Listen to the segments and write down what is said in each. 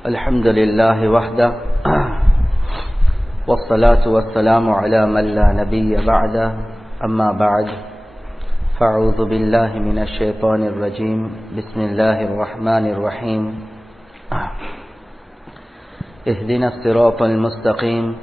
الحمد لله وحده. والصلاة والسلام على من لا نبي بعده. أما بعد فأعوذ بالله من الشيطان الرجيم. بسم الله الرحمن الرحيم. اهدنا الصراط المستقيم.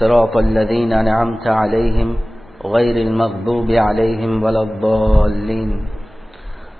صراط الذين أنعمت عليهم غير المغضوب عليهم ولا الضالين.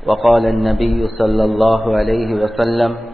وقال النبي صلى الله عليه وسلم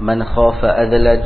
من خاف أذلج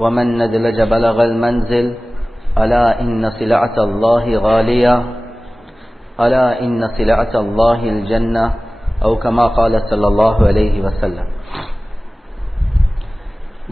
ومن ندلج بلغ المنزل ألا إن سلعة الله غالية ألا إن سلعة الله الجنة أو كما قال صلى الله عليه وسلم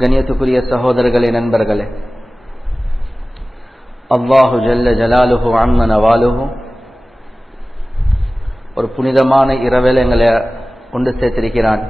கண்ணியத்துக்குரிய சகோதரர்களே நண்பர்களே அல்லாஹு ஜல்ல ஜலாலுஹு அம்ம நவாலுஹு ஒரு புனிதமான இரவில் எங்களை கொண்டு சேர்த்திருக்கிறான்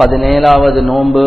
பதினேழாவது நோன்பு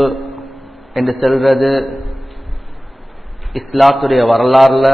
என்று சொல்றது இஸ்லாத்துடைய வரலாறுல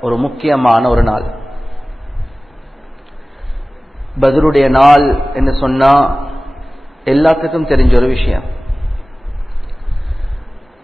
ஒரு முக்கியமான ஒரு நாள். பதிலுடைய நாள் என்று சொன்னா எல்லாத்துக்கும் தெரிஞ்ச ஒரு விஷயம்.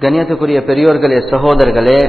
கணியத்துக்குரிய பெரியோர்களே சகோதரர்களே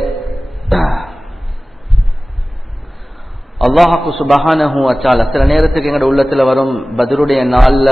அல்லாஹாக்கு சுபஹானஹூ அச்சால சில நேரத்துக்கு எங்களோட உள்ளத்துல வரும் பதிலுடைய நாள்ல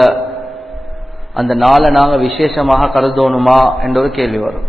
அந்த நாளை நாங்கள் விசேஷமாக கருதோணுமா என்ற ஒரு கேள்வி வரும்.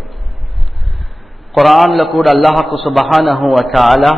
குரான்ல கூட அல்லாஹாக்கு சுபஹானஹூ அச்சாலா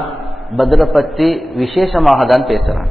பத்ரை பற்றி விசேஷமாக தான் பேசுறான்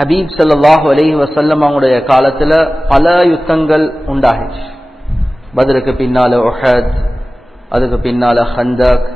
ஹபீப் சல்லாஹு அலஹி வசல்லம் அவங்களுடைய காலத்தில் பல யுத்தங்கள் உண்டாகிச்சு. பத்ருக்கு பின்னால ஒஹத் அதுக்கு பின்னால ஹந்தக்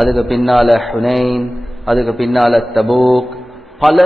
அதுக்கு பின்னால ஹுனைன் அதுக்கு பின்னால தபூக் பல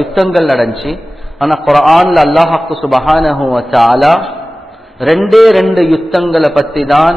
யுத்தங்கள் நடந்துச்சு. ஆனா குரான்ல அல்லாஹாக்கு சுபஹானஹு வச்சாலா ரெண்டே ரெண்டு யுத்தங்களை பத்தி தான்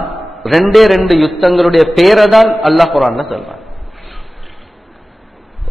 ரெண்டே ரெண்டு யுத்தங்களுடைய பேரை தான் அல்லாஹ் குரான்ல சொல்றான்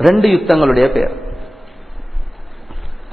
ரெண்டு யுத்தங்களுடைய பேர்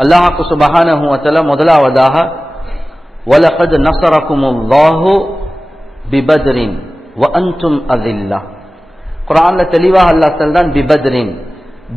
அல்லாஹாக்கு சுபஹானஹு வச்சாலா முதலாவதாக وَلَقَدْ نَصَرَكُمُ اللَّهُ بِبَدْرٍ وَأَنْتُمْ أَذِلَّةٌ குரான்ல தெளிவாக அல்லாஹ் சொல்றான் பிபத்ரின்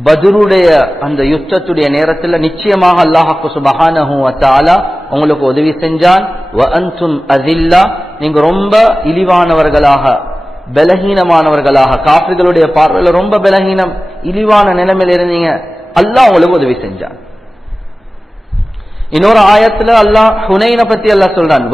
பதிலுடைய அந்த யுத்தத்துடைய நேரத்தில் நிச்சயமாக அல்லாஹாக்கு சுபஹானஹு அத்தாலா உங்களுக்கு உதவி செஞ்சான். வஅன்தும் அதில்லா நீங்க ரொம்ப இழிவானவர்களாக பலகீனமானவர்களாக காப்பிகளுடைய பார்வையில் ரொம்ப பலகீனம் இழிவான நிலைமையில இருந்தீங்க. அல்லாஹ் உங்களுக்கு உதவி செஞ்சான். இன்னொரு ஆயத்துல அல்லாஹ் ஹுனைனை பத்தி அல்லாஹ் சொல்றான்.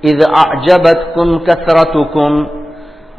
இது அஜபத்கும் கசரத்துக்கும்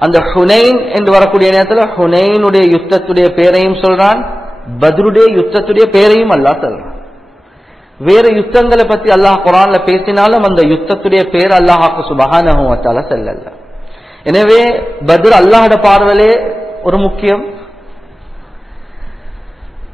அந்த ஹுனைன் என்று வரக்கூடிய நேரத்தில் ஹுனைனுடைய யுத்தத்துடைய பேரையும் சொல்றான் பத்ருடைய யுத்தத்துடைய பேரையும் அல்லா சொல்றான். வேற யுத்தங்களை பத்தி அல்லாஹ் குரான்ல பேசினாலும் அந்த யுத்தத்துடைய பேர் அல்லாஹாக்கு சுபகானகத்தால செல்லல எனவே பத்ர் அல்லாஹோட பார்வலே ஒரு முக்கியம்.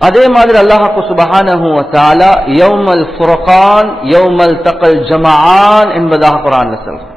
அதே மாதிரி அல்லாஹாக்கு சுபஹானஹு வத்தாலா யௌமல் ஃபுரகான் யௌமல் தக்கல் ஜமான் என்பதாக குரான்ல சொல்றான்.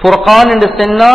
ஃபுர்கான் என்று சொன்னா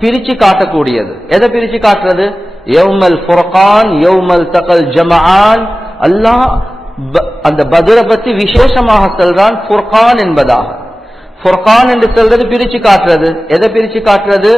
பிரிச்சு காட்டக்கூடியது. எதை பிரிச்சு காட்டுறது? யௌமல் ஃபுர்கான் யௌமல் தகல் ஜமான் அல்லாஹ் அந்த பதிரை பத்தி விசேஷமாக சொல்றான் ஃபுர்கான் என்பதாக. ஃபுர்கான் என்று சொல்றது பிரிச்சு காட்டுறது. எதை பிரிச்சு காட்டுறது?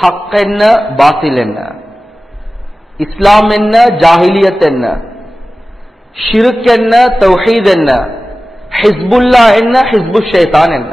ஹக் என்ன? பாசில் என்ன? இஸ்லாம் என்ன? ஜாஹிலியத் என்ன? ஷிருக் என்ன? தௌஹீத் என்ன? ஹிஸ்புல்லா என்ன? ஹிஸ்பு ஷேதான் என்ன?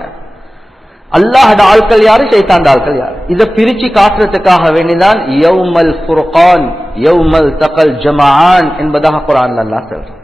அல்லாஹட ஆட்கள் யாரு? சைத்தாண்ட ஆட்கள் யாரு? இதை பிரிச்சு காட்டுறதுக்காக வேண்டிதான் யௌமல் ஃபுர்கான் யௌமல் தகல் ஜமான் என்பதாக குரான் அல்லா சொல்றான்.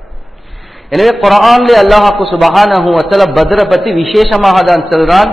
எனவே குரான்ல அல்லாஹாக்கு சுபஹானஹு வத்தல பத்ர பத்தி விசேஷமாக தான் சொல்றான்.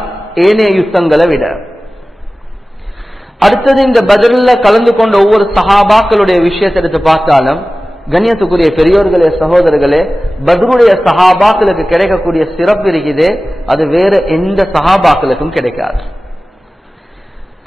ஏனைய யுத்தங்களை விட. அடுத்தது இந்த பதில கலந்து கொண்ட ஒவ்வொரு சஹாபாக்களுடைய விஷயத்தை எடுத்து பார்த்தாலும் கண்ணியத்துக்குரிய பெரியோர்களே சகோதரர்களே பத்ருடைய சஹாபாக்களுக்கு கிடைக்கக்கூடிய சிறப்பு இருக்குதே. அது வேற எந்த சஹாபாக்களுக்கும் கிடைக்காது.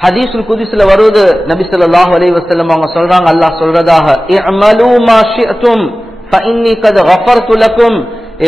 ஹதீசுல் குதிசுல வருவது நபி சொல்லாஹு அலி வசல்லம் அவங்க சொல்றாங்க அல்லாஹ் சொல்றதாக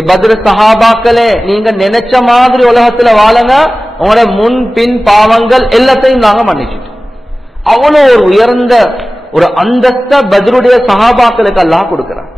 பத்ர சஹாபாக்களே நீங்க நினைச்ச மாதிரி உலகத்துல வாழுங்க உங்களோட முன் பின் பாவங்கள் எல்லாத்தையும் நாங்க மன்னிச்சுட்டோம். அவ்வளவு ஒரு உயர்ந்த ஒரு அந்தஸ்த பதிலுடைய சகாபாக்களுக்கு அல்லாஹ் கொடுக்கிறான்.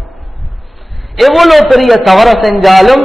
எவ்வளவு பெரிய தவற செஞ்சாலும்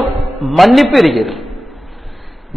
மன்னிப்பு இருக்கிறது.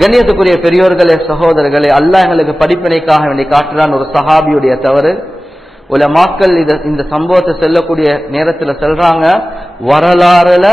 கண்ணியத்துக்குரிய பெரியோர்களே சகோதரர்களே அல்லாஹ் எங்களுக்கு படிப்பினைக்காக வேண்டி காட்டுறான் ஒரு சஹாபியுடைய தவறு. உல மாக்கள் இந்த சம்பவத்தை செல்லக்கூடிய நேரத்தில் செல்றாங்க வரலாறுல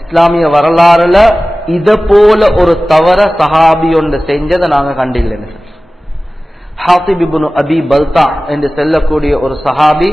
இஸ்லாமிய வரலாறுல இத போல ஒரு தவற சஹாபி ஒன்று செஞ்சதை நாங்க கண்டில்லைன்னு ஹாசிபிபுனு அபி பல்தா என்று செல்லக்கூடிய ஒரு சஹாபி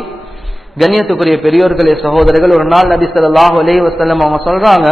கண்ணியத்துக்குரிய பெரியோர்களே சகோதரர்கள் ஒரு நாள் நபி சொல்லாஹு அலி வசல்லம் அவங்க சொல்றாங்க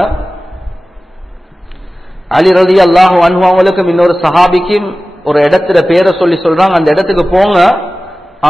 அலி ரதி அன்பு அவங்களுக்கும் இன்னொரு சஹாபிக்கும் ஒரு இடத்துல பேரை சொல்லி சொல்றாங்க. அந்த இடத்துக்கு போங்க.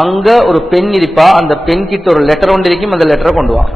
அங்க ஒரு பெண் இருப்பா. அந்த பெண் கிட்ட ஒரு லெட்டர் ஒன்று இருக்கும். அந்த லெட்டரை கொண்டு வாங்க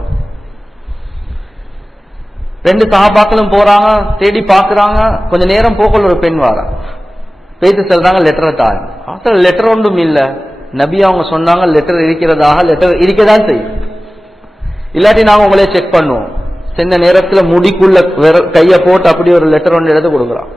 ரெண்டு சகாபாக்களும் போறாங்க. தேடி பாக்குறாங்க கொஞ்ச நேரம் போக்கல ஒரு பெண் வாரா பேத்து செல்றாங்க லெட்டரை தாங்க லெட்டர் ஒன்றும் இல்லை. நபி அவங்க சொன்னாங்க லெட்டர் இருக்கிறதாக லெட்டர் இருக்கதான் செய்யும். இல்லாட்டி நாங்கள் உங்களே செக் பண்ணுவோம். சின்ன நேரத்தில் முடிக்குள்ள கையை போட்டு அப்படி ஒரு லெட்டர் ஒன்று எடுத்து கொடுக்குறான்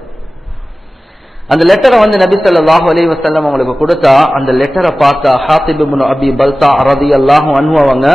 அந்த லெட்டரை வந்து நபி சொல்லாஹு அலி வசல்லம் அவங்களுக்கு கொடுத்தா அந்த லெட்டரை பார்த்தா ஹாத்திபு அபி பல்தா ரலியல்லாஹு அன்ஹு அவங்க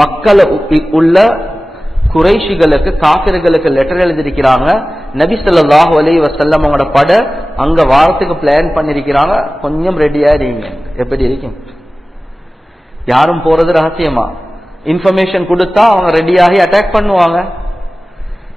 மக்களை உள்ள குறைஷிகளுக்கு காபிர்களுக்கு லெட்டர் எழுதியிருக்கிறாங்க. நபி சொல்லாஹு அலி வசல்லம் அவங்களோட பட அங்க வாரத்துக்கு பிளான் பண்ணிருக்கிறாங்க கொஞ்சம் ரெடியா இருங்க. எப்படி இருக்கீங்க யாரும் போறது ரகசியமா? இன்ஃபர்மேஷன் கொடுத்தா அவங்க ரெடியாகி அட்டாக் பண்ணுவாங்க.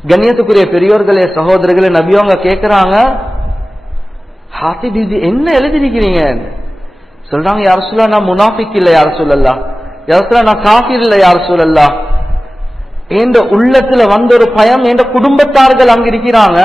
கண்ணியத்துக்குரிய பெரியோர்களே சகோதரர்களே நபியவங்க கேட்கிறாங்க கேக்குறாங்க. ஹாத்திப் என்ன எழுதிருக்கிறீங்க சொல்றாங்க யார் சொல்லா நான் முனாஃபிக் இல்லை யார் சொல்லலா யார் சொல்லா நான் காஃபிர் இல்லை யார் சொல்லலா என்ற உள்ளத்துல வந்த ஒரு பயம் என்ற குடும்பத்தார்கள் அங்க இருக்கிறாங்க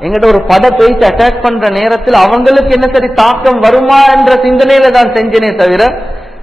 எங்கிட்ட ஒரு பட பேசி அட்டாக் பண்ற நேரத்தில் அவங்களுக்கு என்ன சரி தாக்கம் வருமா என்ற சிந்தனையில தான் செஞ்சனே தவிர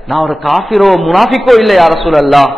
நான் ஒரு காஃபிரோ முனாஃபிக்கோ இல்லை யார சொல்லலாம்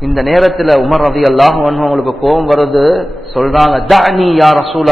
இந்த நேரத்துல உமர் ரவி அல்லாஹ் அவங்களுக்கு கோபம் வருது. சொல்றாங்க தனி யார் ரசூல்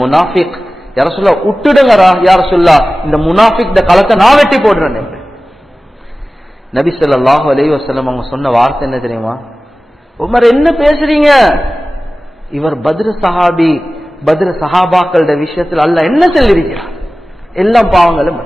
முனாஃபிக். யார சொல்ல விட்டுடுங்கடா யார இந்த முனாஃபிக் இந்த களத்தை நான் வெட்டி போடுறேன் நபி சொல்லாஹு அலி வசலம் அவங்க சொன்ன வார்த்தை என்ன தெரியுமா? உமர் என்ன பேசுறீங்க? இவர் பத்ர சஹாபி பத்ர சஹாபாக்களோட விஷயத்தில் அல்ல என்ன சொல்லியிருக்கிறார்? எல்லாம் பாவங்களும்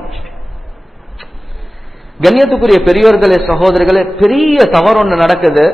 கண்ணியத்துக்குரிய பெரியோர்களே சகோதரர்களே பெரிய தவறு ஒன்று நடக்குது.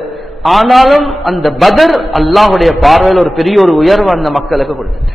ஆனாலும் அந்த பதர் அல்லாஹுடைய பார்வையில் ஒரு பெரிய ஒரு உயர்வு அந்த மக்களுக்கு கொடுத்துட்டு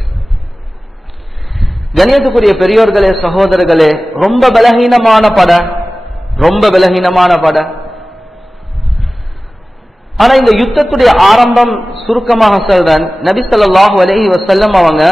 கண்ணியத்துக்குரிய பெரியோர்களே சகோதரர்களே ரொம்ப பலகீனமான படம். ரொம்ப விலகினமான பட. ஆனா இந்த யுத்தத்துடைய ஆரம்பம் சுருக்கமாக சொல்றேன். நபி ஸல்லல்லாஹு அலஹி வசல்லம் அவங்க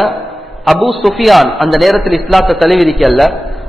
அபு சுஃபியான் அந்த நேரத்தில் இஸ்லாத்தை தழுவிரிக்கல்ல.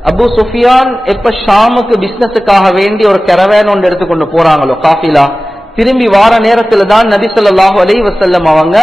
அபு சுஃபியான் எப்ப ஷாமுக்கு பிசினஸுக்காக வேண்டி ஒரு கரவேன் ஒன்று எடுத்துக்கொண்டு போறாங்களோ காஃபிலா திரும்பி வார நேரத்துல தான் நபி சொல்லாஹு அலைஹி வசல்லம் அவங்க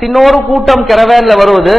சின்னொரு கூட்டம் கரவேன்ல வருவது.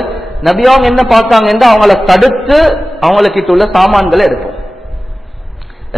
நபி என்ன பார்த்தாங்க அவங்கள தடுத்து அவங்களுக்கு உள்ள சாமான்களை எடுப்போம்.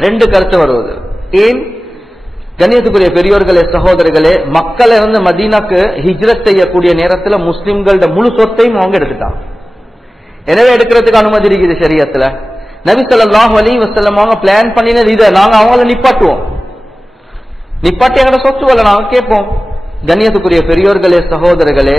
ரெண்டு கருத்து வருவது. ஏன் கண்ணியத்துக்குரிய பெரியோர்களே சகோதரர்களே மக்களை வந்து மதீனாக்கு ஹிஜ்ரத் செய்யக்கூடிய நேரத்துல முஸ்லிம்களோட முழு சொத்தையும் அவங்க எடுத்துட்டாங்க. எனவே எடுக்கிறதுக்கு அனுமதி இருக்குது சரியத்துல நபி ஸல்லல்லாஹு அலைஹி அவங்க பிளான் பண்ணினது இதை. நாங்க அவங்கள நிப்பாட்டுவோம். நிப்பாட்டி எங்கட சொத்துக்களை நாங்க கேட்போம். கண்ணியத்துக்குரிய பெரியோர்களே சகோதரர்களே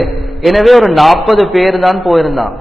எனவே ஒரு நாற்பது பேர் தான் போயிருந்தான்.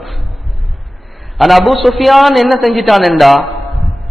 ஆனா அபு சுஃபியான் என்ன செஞ்சிட்டான்டா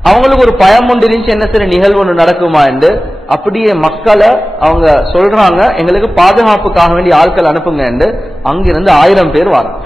அவங்களுக்கு ஒரு பயம் ஒன்று இருந்துச்சு என்ன சரி நிகழ்வு ஒன்று நடக்குமா என்று. அப்படியே மக்களை அவங்க சொல்றாங்க எங்களுக்கு பாதுகாப்புக்காக வேண்டிய ஆட்கள் அனுப்புங்க என்று. அங்கிருந்து ஆயிரம் பேர் வராங்க.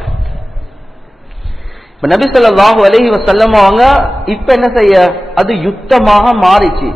இப்ப நபி ஸல்லல்லாஹு அலைஹி வஸல்லம் அவங்க இப்ப என்ன செய்ய? அது யுத்தமாக மாறிச்சு.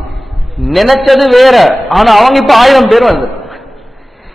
நினைச்சது வேற ஆனா அவங்க இப்ப ஆயிரம் பேர் வந்து.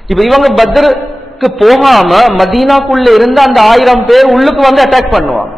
இப்ப இவங்க பத்ருக்கு போகாம மதீனாக்குள்ள இருந்து அந்த ஆயிரம் பேர் உள்ளுக்கு வந்து அட்டாக் பண்ணுவாங்க.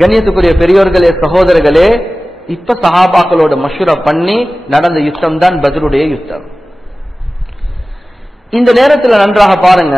கண்ணியத்துக்குரிய பெரியோர்களே சகோதரர்களே இப்ப சஹாபாக்களோட மஷூரா பண்ணி நடந்த யுத்தம் தான் பத்ருடைய யுத்தம். இந்த நேரத்தில் நன்றாக பாருங்க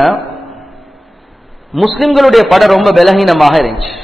முஸ்லிம்களுடைய படம் ரொம்ப பலகீனமாக இருந்துச்சு.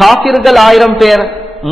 காபிர்கள் ஆயிரம் பேர்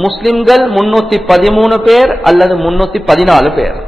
முஸ்லிம்கள் முன்னூத்தி பதிமூணு பேர் அல்லது முன்னூத்தி பதினாலு பேர்.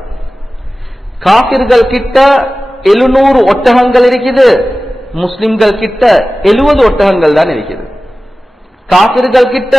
காபிர்கள் கிட்ட எழுநூறு ஒட்டகங்கள் இருக்குது முஸ்லிம்கள் கிட்ட எழுபது ஒட்டகங்கள் தான் இருக்குது. காபிர்கள் கிட்ட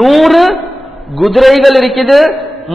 நூறு குதிரைகள் இருக்குது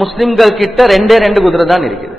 முஸ்லிம்கள் கிட்ட ரெண்டே ரெண்டு குதிரை தான் இருக்குது.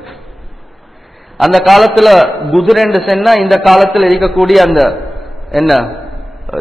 அந்த காலத்துல குதிரைன்னு சொன்னா இந்த காலத்துல இருக்கக்கூடிய அந்த என்ன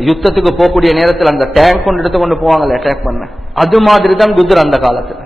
யுத்தத்துக்கு போகக்கூடிய நேரத்தில் அந்த டேங்க் கொண்டு எடுத்து கொண்டு போவாங்கல்ல அட்டாக் பண்ண. அது மாதிரி தான் குதிரை அந்த காலத்துல.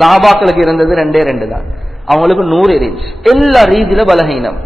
சாபாக்களுக்கு இருந்தது ரெண்டே ரெண்டு தான். அவங்களுக்கு நூறு எரிஞ்சு எல்லா ரீதியில பலகீனம்.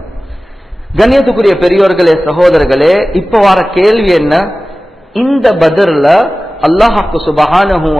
கண்ணியத்துக்குரிய பெரியோர்களே சகோதரர்களே இப்ப வர கேள்வி என்ன? இந்த பதர்ல அல்லாஹாக்கு சுபஹானஹு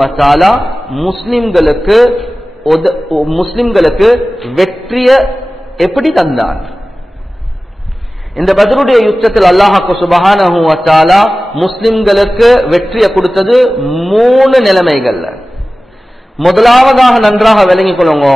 முஸ்லிம்களுக்கு முஸ்லிம்களுக்கு வெற்றிய எப்படி தந்தான்? இந்த பதிலுடைய யுத்தத்தில் அல்லாஹாக்கு சுபஹானஹு முஸ்லிம்களுக்கு வெற்றியை கொடுத்தது மூணு நிலைமைகள்ல. முதலாவதாக நன்றாக விளங்கிக் கொள்ளுங்க.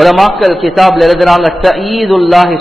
உலமாக்கள் கிதாப்ல எழுதுறாங்க தஈதுல்லாஹி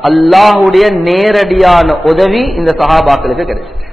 சுபஹானஹு வ தஆலா அல்லாஹ்வுடைய நேரடியான உதவி இந்த சஹாபாக்களுக்கு கிடைச்சது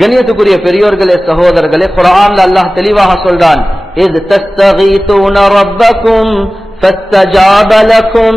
கண்ணியத்துக்குரிய பெரியோர்களே சகோதரர்களே குர்ஆன்ல அல்லாஹ் தெளிவாக சொல்றான் இத் தஸ்தகீதுன ரப்பக்கும் فاستجاب لكم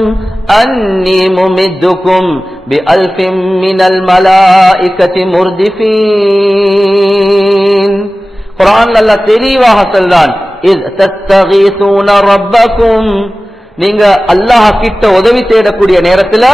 أني ممدكم بألف من الملائكة مردفين قرآن الله தெளிவாக சொல்றான் இத் தஸ்தகீதுன ரப்பக்கும் நீங்க அல்லாஹ் கிட்ட உதவி தேடக்கூடிய நேரத்துல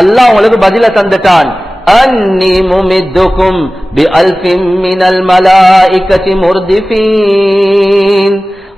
அல்லாஹ் உங்களுக்கு பதில தந்துட்டான்.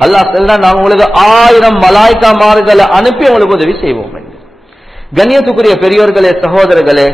அல்லாஹ் சொல்றான் நாங்க உங்களுக்கு ஆயிரம் மலாய்க்காமார்களை அனுப்பி உங்களுக்கு உதவி செய்வோம். கண்ணியத்துக்குரிய பெரியோர்களே சகோதரர்களே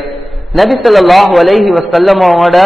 நபிசல்லாஹ் வலைஹி வசல்லமோட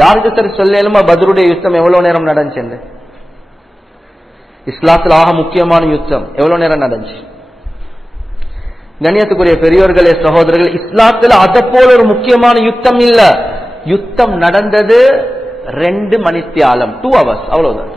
யாருக்கு சரி சொல்லலுமா பத்ருடைய யுத்தம் எவ்வளவு நேரம் நடந்துச்சு இஸ்லாத்துல ஆக முக்கியமான யுத்தம். எவ்வளவு நேரம் நடந்துச்சு? கண்ணியத்துக்குரிய பெரியோர்களே சகோதரர்கள் இஸ்லாத்துல அதை போல ஒரு முக்கியமான யுத்தம் இல்ல. யுத்தம் நடந்தது ரெண்டு மணித்தியாலம் டூ ஹவர்ஸ் அவ்வளவுதான்.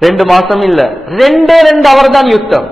ரெண்டு மாசம் இல்ல. ரெண்டே ரெண்டு அவர் தான் யுத்தம்.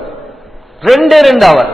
ரெண்டே ரெண்டு அவர்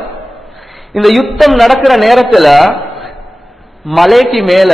இந்த யுத்தம் நடக்கிற நேரத்துல மலைக்கு மேல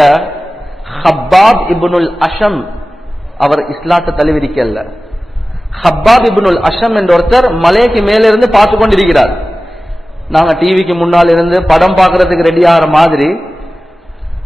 ஹப்பாப் இபுனுல் அஷம் அவர் இஸ்லாத்தை தழுவிரிக்கல ஹப்பாப் இப்னுல் அஷம் என்ற ஒருத்தர் மலைக்கு மேலிருந்து பார்த்து கொண்டிருக்கிறார். நாங்க டிவிக்கு முன்னால் இருந்து படம் பார்க்கறதுக்கு ரெடி ஆகிற மாதிரி.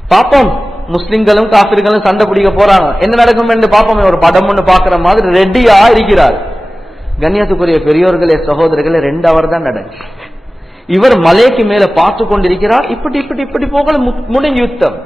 பார்ப்போம். முஸ்லிம்களும் காபிர்களும் சண்டை பிடிக்க போறாங்க. என்ன நடக்கும் என்று பார்ப்போம். ஒரு படம் ஒன்று பார்க்கிற மாதிரி ரெடியா இருக்கிறார். கண்ணியத்துக்குரிய பெரியோர்களே சகோதரர்களே ரெண்டு அவர் தான் நடந்துச்சு இவர் மலைக்கு மேல பார்த்து கொண்டிருக்கிறார். இப்படி இப்படி இப்படி போகல. முடிஞ்சு யுத்தம்.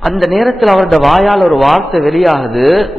அந்த நேரத்தில் அவருடைய வாயால் ஒரு வார்த்தை வெளியாகுது.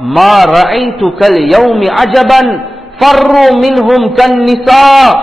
மா ரஐதுகல் யௌமி அஜபன் ஃபர்ரு மின்ஹும் கன்னிசா.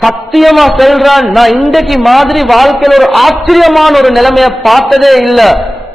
சத்தியமா சொல்றான் நான் இன்றைக்கு மாதிரி வாழ்க்கையில ஒரு ஆச்சரியமான ஒரு நிலைமையை பார்த்ததே இல்ல.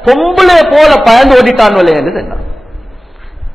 பொம்பளை போல பயந்து ஓடிட்டான் என்ன?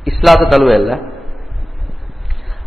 இஸ்லாத்த தழுவ இல்ல.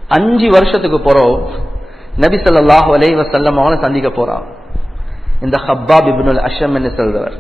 அஞ்சு வருஷத்துக்கு போறோம் நபி ஸல்லல்லாஹு அலைஹி வஸல்லம் அவனை சந்திக்க போறான். இந்த ஹப்பாப் இப்னுல் அஷம் என்று சொல்றவர்.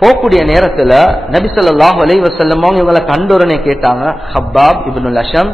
போகக்கூடிய நேரத்துல நபிசல்லாஹ் ஸல்லல்லாஹு அலைஹி அவங்க இவங்களை கண்டுடனே கேட்டாங்க ஹப்பாப் இப்னுல் அஷம்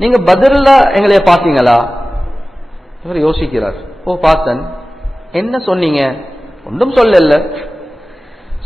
நீங்க பதில்ல எங்களைய பாத்தீங்களா இவர் யோசிக்கிறார் ஓ பார்த்தன். என்ன சொன்னீங்க? ஒன்றும் சொல்லல.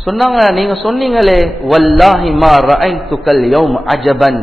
சொன்னாங்க நீங்க சொன்னீங்களே வல்லாஹிமா ரஐதுகல் யௌம் அஜபன்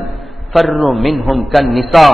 ஃபர்ரு மின்ஹும் கன் நிசா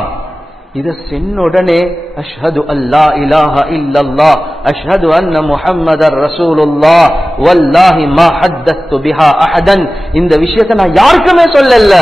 இதை சென்னுடனே அஷ்ஹது அல்லா இலாஹ இல்லல்லா அஷ்ஹது அன்ன முஹம்மதர் ரசூலுல்லாஹ் வல்லாஹி மா ஹத்தத்து பிஹா அஹதன். இந்த விஷயத்தை நான் யாருக்குமே சொல்லல.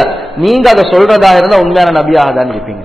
நீங்க அதை சொல்றதா இருந்தா உண்மையான நபியாக தான் இருப்பீங்க.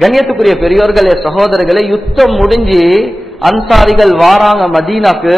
கண்ணியத்துக்குரிய பெரியோர்களே சகோதரர்களே யுத்தம் முடிஞ்சு அன்சாரிகள் வாராங்க மதீனாக்கு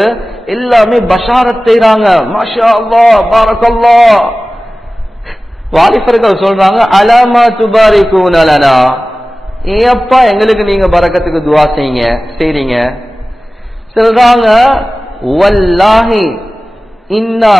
எல்லாமே பஷாரத் செய்றாங்க. மாஷா அல்லா பாரக்கல்லாஹ் வாலிபர்கள் சொல்றாங்க அலாமா துபாரி கூனலனா ஏப்பா எங்களுக்கு நீங்க பரக்கத்துக்கு துவா செய்யுங்க செய்றீங்க. சொல்றாங்க வல்லாஹி இன்னா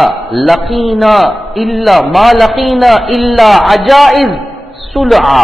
லகீனா இல்லா மா லகீனா இல்லா அஜாயிஸ் சுல்ஆ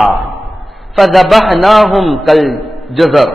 ஃபதபஹ்னாஹும் கல் ஜஸர்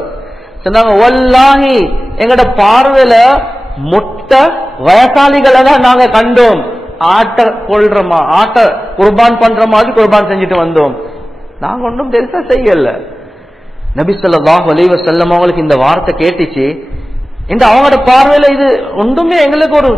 சொன்னாங்க வல்லாஹி எங்கட பார்வையில மொட்டை வயசாளிகளை தான் நாங்க கண்டோம். ஆட்ட கொள்றமா? ஆட்ட குர்பான் பண்ற மாதிரி குர்பான் செஞ்சுட்டு வந்தோம். நாங்க ஒன்றும் பெருசா செய்யல. நபிசல்லாஹ் ஸல்லல்லாஹு செல்லம் அவங்களுக்கு இந்த வார்த்தை கேட்டுச்சு. இந்த அவங்களோட பார்வையில இது ஒன்றுமே எங்களுக்கு ஒரு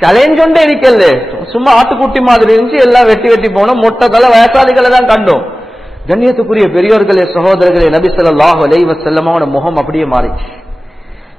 சேலஞ்ச் ஒன்றே இருக்கல சும்மா ஆட்டுக்குட்டி மாதிரி இருந்துச்சு எல்லாம் வெட்டி வெட்டி போனோம். மொட்டை தலை வயசாளிகளை தான் கண்டோம். கண்ணியத்துக்குரிய பெரியோர்களே சகோதரர்களே நபி ஸல்லல்லாஹு அலைஹி வஸல்லம் முகம் அப்படியே மாறிச்சு.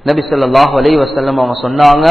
நபி ஸல்லல்லாஹு அலைஹி வஸல்லம் அவங்க சொன்னாங்க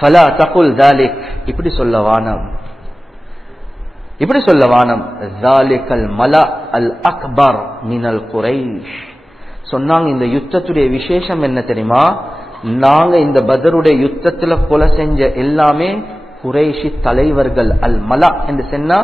ஃபலா தகுல் தாலிக். இப்படி சொல்ல வானம். இப்படி சொல்ல வானம். தாலிகல் மலா அல் அக்பர் மினல் குரைஷ். சொன்னாங்க இந்த யுத்தத்துடைய விசேஷம் என்ன தெரியுமா? நாங்க இந்த பதருடைய யுத்தத்துல கொலை செஞ்ச எல்லாமே குறைஷி தலைவர்கள் அல் மலா என்று சொன்னா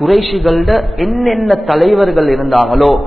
குறைஷிகள்ட என்னென்ன தலைவர்கள் இருந்தாங்களோ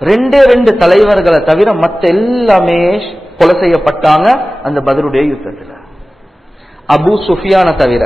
ரெண்டே ரெண்டு தலைவர்களை தவிர மற்ற எல்லாமே கொலை செய்யப்பட்டாங்க அந்த பதருடைய யுத்தத்துல. அபு சுஃபியான தவிர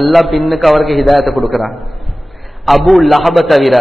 அல்லாஹ் பின்னுக்கு அவருக்கு ஹிதாயத்தை கொடுக்கிறான். அபு லஹப தவிர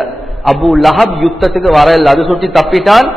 அபு லஹப் யுத்தத்துக்கு வரல அது சுட்டி தப்பிட்டான்.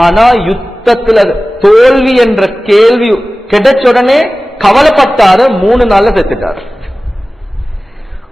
ஆனா யுத்தத்துல தோல்வி என்ற கேள்வி கிடைச்ச உடனே கவலைப்பட்டாரு மூணு நாள்ல செத்துட்டார்.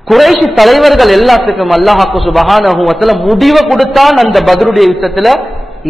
குறைஷி தலைவர்கள் எல்லாத்துக்கும் அல்லாஹாக்கு சுபகான முடிவை கொடுத்தான் அந்த பதருடைய யுத்தத்துல.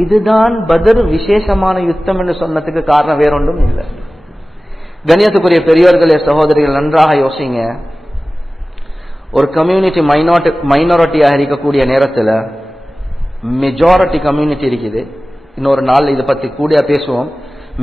இதுதான் பதர் விசேஷமான யுத்தம் என்று சொன்னதுக்கு காரணம் வேறொன்றும் இல்லை. கணியத்துக்குரிய பெரியோர்களே சகோதரிகள் நன்றாக யோசிங்க. ஒரு கம்யூனிட்டி மைனாரிட்டி மைனாரிட்டியாக இருக்கக்கூடிய நேரத்தில் மெஜாரிட்டி கம்யூனிட்டி இருக்குது. இன்னொரு நாள் இதை பற்றி கூட பேசுவோம்.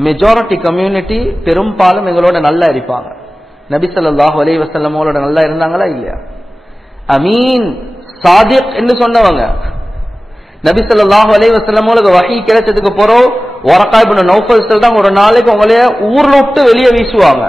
மெஜாரிட்டி கம்யூனிட்டி பெரும்பாலும் எங்களோட நல்லா இருப்பாங்க. நபி அலி வசல்லமோட நல்லா இருந்தாங்களா இல்லையா? அமீன் சாதிக் என்று சொன்னவங்க. நபி அலி வசல்லமோளுக்கு வகை கிடைச்சதுக்கு பிறகு வரக்கா இப்னு நௌஃபல் தான் ஒரு நாளைக்கு உங்களைய ஊர்ல விட்டு வெளியே வீசுவாங்க.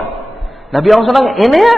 நபி அவங்க சொன்னாங்க என்னைய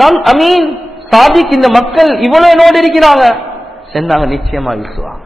நான் அமீன் சாதிக் இந்த மக்கள் இவ்வளவு என்னோடு இருக்கிறாங்க. சென்றாங்க நிச்சயமா வீசுவாங்க.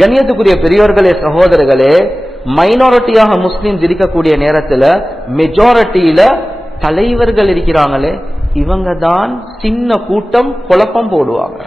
கண்ணியத்துக்குரிய பெரியோர்களே சகோதரர்களே மைனாரிட்டியாக முஸ்லீம் இருக்கக்கூடிய நேரத்துல மெஜாரிட்டியில தலைவர்கள் இருக்கிறாங்களே இவங்க தான் சின்ன கூட்டம் குழப்பம் போடுவாங்க.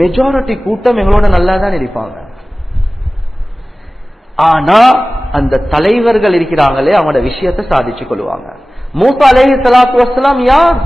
மெஜாரிட்டி கூட்டம் எங்களோட நல்லா தான் இருப்பாங்க. ஆனா அந்த தலைவர்கள் இருக்கிறாங்களே அவங்களோட விஷயத்தை சாதிச்சு கொள்வாங்க. மூசா அலைஹி சலாத்து வசலாம் யார்?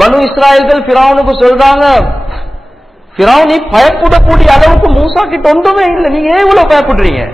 பனு இஸ்ராயல்கள் பிராவுனுக்கு சொல்றாங்க ஃபிரௌன் நீ பயப்படக்கூடிய அளவுக்கு மூசா கிட்ட ஒன்றுமே இல்லை. நீங்க ஏன் இவ்வளவு பயப்படுறீங்க?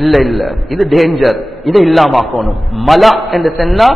இல்ல இல்ல. இது டேஞ்சர் இதை இல்லாமக்கணும். மலா என்று சொன்னா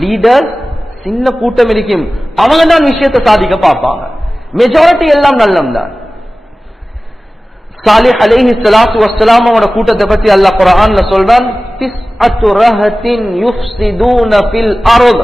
லீடர் சின்ன கூட்டம் இருக்கும். அவங்க தான் விஷயத்தை சாதிக்க பார்ப்பாங்க. மெஜாரிட்டி எல்லாம் நல்லம் தான் சாலிஹ் அலைஹி ஸலாத்து வஸ்ஸலாம் அவரோட கூட்டத்தை பத்தி அல்லாஹ் குர்ஆன்ல சொல்றான் திஸ்அத்து ரஹத்தின் யுஃப்ஸிதூன ஃபில் சலாத்து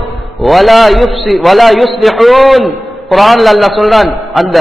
வலா யுஃப்ஸி வலா யுஸ்லிஹூன். குரான்ல அல்லாஹ் சொல்றான் அந்த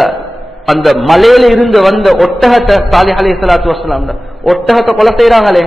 அந்த மலையில இருந்து வந்த ஒட்டகத்தை சாலிஹ் அலி சலாத்து வசலாம் ஒட்டகத்தை கொலை செய்யறாங்களே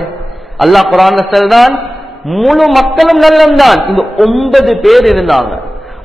அல்லாஹ் குரான்ல சொல்றான் முழு மக்களும் நல்லம்தான் இந்த ஒன்பது பேர் இருந்தாங்க.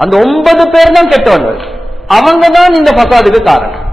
அந்த ஒன்பது பேர் தான் கெட்டவங்க அவங்க தான் இந்த பசாதுக்கு காரணம்.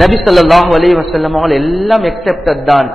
நபி சொல்லாஹு அலி வஸல்லம் எல்லாம் எக்ஸப்டட் தான்.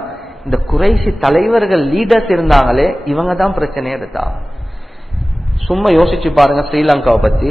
இந்த குறைசி தலைவர்கள் லீடர்ஸ் இருந்தாங்களே இவங்க தான் பிரச்சனை எடுத்தா. சும்மா யோசிச்சு பாருங்க ஸ்ரீலங்காவை பத்தி.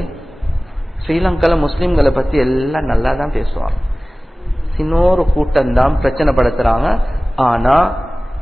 ஸ்ரீலங்கால முஸ்லிம்களை பத்தி எல்லாம் நல்லா தான் பேசுவாங்க. இன்னொரு கூட்டம் தான் பிரச்சனை படுத்துறாங்க. ஆனா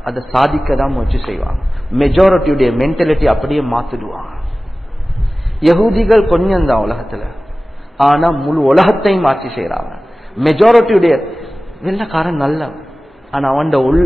அதை சாதிக்க தான் முயற்சி செய்வாங்க. மெஜாரிட்டியுடைய மென்டாலிட்டி அப்படியே மாத்திடுவாங்க. யகூதிகள் கொஞ்சம் தான் உலகத்துல. ஆனா முழு உலகத்தையும் மாற்றி செய்யறாங்க மெஜாரிட்டியுடைய வெள்ளக்காரன் நல்ல ஆனா அவன் உள்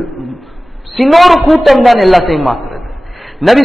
சின்னொரு கூட்டம் தான் எல்லாத்தையும் மாத்துறது நபி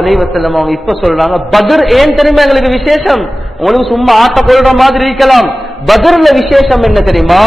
அலைவசல்லம் அவங்க இப்ப சொல்றாங்க பதர் ஏன் தெரியுமா எங்களுக்கு விசேஷம்? உங்களுக்கு சும்மா ஆட்ட கொள்ற மாதிரி இருக்கலாம். பதர்ல விசேஷம் என்ன தெரியுமா?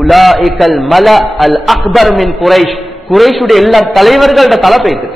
உலாஇகல் மல அல் அக்பர் மின் குரைஷ். குரைஷுடைய எல்லா தலைவர்களோட தலை போயிட்டு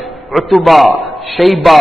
ஷெய்பா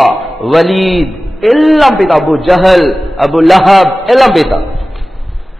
வலீத் எல்லாம் பேத்தா. அபு ஜஹல் அபு லஹப் எல்லாம் பேத்தா.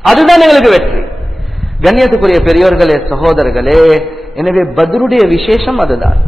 அதுதான் எங்களுக்கு வெற்றி. கண்ணியத்துக்குரிய பெரியோர்களே சகோதரர்களே எனவே பத்ருடைய விசேஷம் அதுதான்.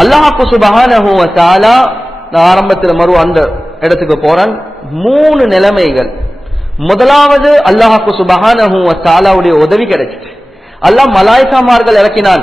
அல்லாஹு சுபஹானஹு ஆரம்பத்தில் ஆரம்பத்துல மறு அந்த இடத்துக்கு போறான். மூணு நிலைமைகள். முதலாவது அல்லாஹாக்கு சுபஹானஹு உதவி கிடைச்சிச்சு. அல்லாஹ் மலாய்சாமார்கள் இறக்கினான்.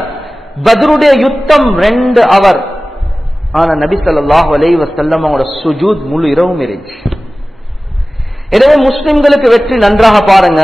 பத்ருடைய யுத்தம் ரெண்டு அவர். ஆனா நபி ஸல்லல்லாஹு அலைஹி அவங்களோட சுஜூத் முழு இரவும் இருந்துச்சு. எனவே முஸ்லிம்களுக்கு வெற்றி நன்றாக பாருங்க.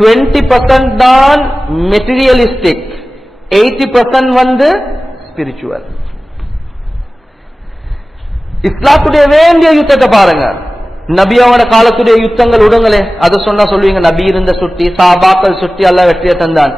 20% தான் மெட்டீரியலிஸ்டிக் 80% வந்து ஸ்பிரிச்சுவல் இஸ்லாத்துடைய வேண்டிய யுத்தத்தை பாருங்க. நபியோட காலத்துடைய யுத்தங்கள் விடுங்களே அதை சொன்னா சொல்லுவீங்க நபி இருந்த சுட்டி சாபாக்கள் சுட்டி எல்லாம் வெற்றியை தந்தான்.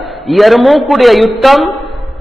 எர்மூக்குடைய யுத்தம்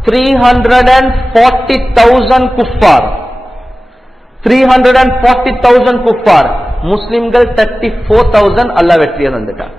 three hundred and forty thousand குஃபார். Three hundred and forty thousand குஃபார். முஸ்லிம்கள் தேர்ட்டி ஃபோர் தௌசண்ட் அல்ல வெற்றியை தந்துட்டான்.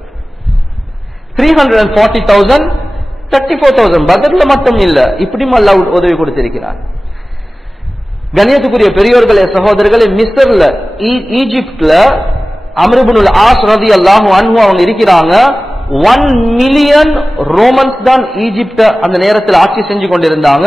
Three hundred and forty thousand thirty four thousand பதர்ல மட்டும் இல்ல இப்படியும் அல்லா உதவி கொடுத்திருக்கிறார் கணியத்துக்குரிய பெரியோர்களே சகோதரர்களே மிஸ்ர்ல ஈஜிப்ட்ல அமருபுனுல் ஆஸ் ரதி அல்லாஹு அன்ஹு அவங்க இருக்கிறாங்க. ஒன் மில்லியன் ரோமன்ஸ் தான் ஈஜிப்ட அந்த நேரத்தில் ஆட்சி செஞ்சு கொண்டிருந்தாங்க.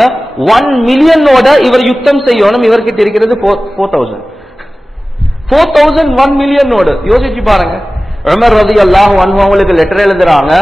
ஒன் மில்லியனோட இவர் யுத்தம் செய்யணும் இவர்கிட்ட இருக்கிறது four thousand four thousand one மில்லியனோடு யோசிச்சு பாருங்க. உமர் ரதி அல்லாஹு அன்ஹு அவங்களுக்கு லெட்டர் எழுதுறாங்க.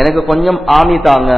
எனக்கு கொஞ்சம் ஆமி தாங்க.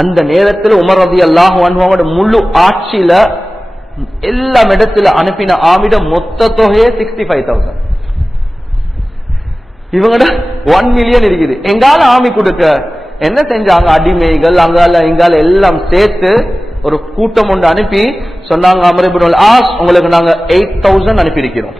அந்த நேரத்தில் உமர் ரதி அல்லாஹு அன்ஹுவோட முழு ஆட்சியில எல்லா இடத்துல அனுப்பின ஆமிட மொத்த தொகையே சிக்ஸ்டி ஃபைவ் தௌசண்ட் இவங்கட ஒன் மில்லியன் இருக்குது. எங்கால ஆமி கொடுக்க? என்ன செஞ்சாங்க? அடிமைகள் அங்கால இங்கால எல்லாம் சேர்த்து ஒரு கூட்டம் ஒன்று அனுப்பி சொன்னாங்க அமரிபுரம் ஆஸ் உங்களுக்கு நாங்க எயிட் தௌசண்ட் அனுப்பியிருக்கிறோம்.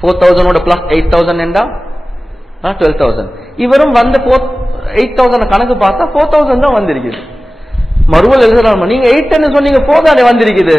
ஃபோர் தௌசண்டோட பிளஸ் எயிட் தௌசண்ட் என்றா? டுவெல் தௌசண்ட் இவரும் வந்து ஃபோர் எயிட் தௌசண்ட் கணக்கு பார்த்தா ஃபோர் தௌசண்ட் தான் வந்திருக்குது. மறுவல் எழுதுறாங்க நீங்க எயிட் சொன்னீங்க ஃபோர் தானே வந்திருக்குது.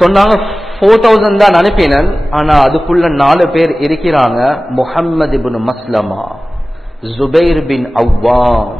சொன்னாங்க ஃபோர் தௌசண்ட் தான் அனுப்பினன். ஆனா அதுக்குள்ள நாலு பேர் இருக்கிறாங்க Muhammad ibn Maslama Zubair bin Awwam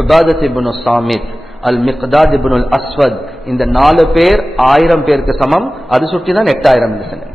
Ubadah ibn Samit al Miqdad ibn al Aswad இந்த நாலு பேர் ஆயிரம் பேருக்கு சமம். அது சுற்றி தான் எட்டாயிரம் சொன்னேன்.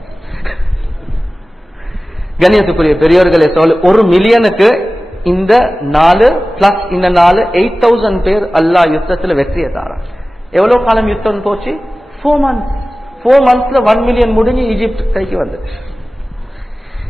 கணியத்துக்குரிய பெரியோர்களே சொல்ல ஒரு மில்லியனுக்கு இந்த நாலு பிளஸ் இந்த நாலு எயிட் தௌசண்ட் பேர் அல்லாஹ் யுத்தத்துல வெற்றியை தாரா எவ்வளவு காலம் யுத்தம் போச்சு? ஃபோர் மந்த்ஸ் ஃபோர் மந்த்ஸ்ல ஒன் மில்லியன் முடிஞ்சு ஈஜிப்ட் கைக்கு வந்தது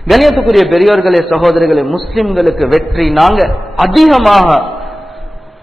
கணியத்துக்குரிய பெரியோர்களே சகோதரர்களே முஸ்லிம்களுக்கு வெற்றி நாங்க அதிகமாக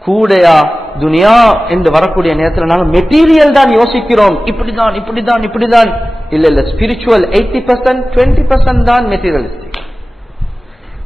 கூடையா துனியா என்று வரக்கூடிய நேரத்தில் நாங்க மெட்டீரியல் தான் யோசிக்கிறோம். இப்படிதான் இப்படிதான் இப்படிதான். இல்ல இல்ல spiritual eighty percent twenty percent தான் மெட்டீரியலிஸ்டிக்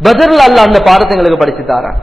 பதர்ல அல்ல அந்த பாடத்தை எங்களுக்கு படிச்சு தாரான்.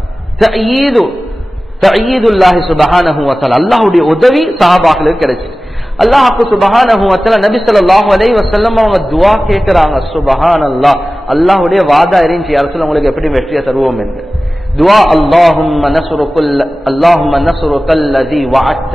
தஈது சுபஹானஹு வ தஆலா உதவி சஹாபாக்களுக்கு கிடைச்சு அல்லாஹாக்கு சுபஹானஹு வ நபி ஸல்லல்லாஹு அலைஹி வஸல்லம் அவங்க துஆ கேக்குறாங்க சுபஹானல்லாஹ் அல்லாஹ்வுடைய வாதா இருந்துச்சு அரசுல உங்களுக்கு எப்படி வெற்றியை தருவோம் என்று. துஆ அல்லாஹும்ம நஸ்ருக்குல் அல்லாஹும்ம நஸ்ருக்கல்லதி வஅத்த.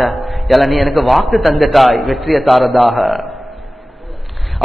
யல நீ எனக்கு வாக்கு தந்துட்டாய் வெற்றியை தாரதாக.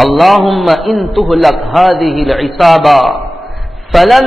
அல்லாஹும்ம இன் துஹ்லக் ஹாதிஹில் இஸாபா فلن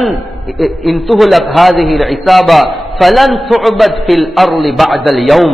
إن تهلك هذه العصابة فلن تعبد في الأرض بعد اليوم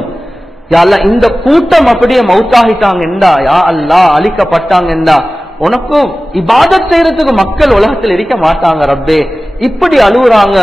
யா அல்லாஹ் இந்த கூட்டம் அப்படியே மௌத்தாகிட்டாங்கண்டா யா அல்லாஹ் அழிக்கப்பட்டாங்கண்டா உனக்கு இபாதத் செய்யறதுக்கு மக்கள் உலகத்தில் இருக்க மாட்டாங்க ரப்பே இப்படி அழுகுறாங்க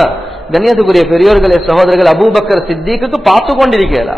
கண்ணியத்துக்குரிய பெரியோர்களே சகோதரர்கள் அபூபக்கர் சித்திக்கு பார்த்து கொண்டிருக்கிறா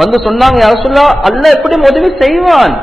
வந்து சொன்னாங்க யார சொல்லா அல்ல எப்படி உதவி செய்வான்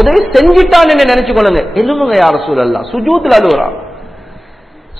உதவி செஞ்சிட்டான் என்ன நினைச்சு கொள்ளுங்க. எலும்புங்க யார சூழல்லா சுஜூத்தில் அழுகுறான்.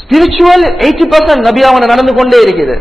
ஸ்பிரிச்சுவல் எயிட்டி பர்சன்ட் நபி அவனை நடந்து கொண்டே இருக்குது.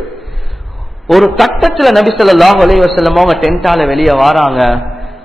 ஒரு கட்டத்துல நபி சொல்லாஹ் அலைஹி வஸல்லம் அவங்க டென்டால வெளியே வராங்க.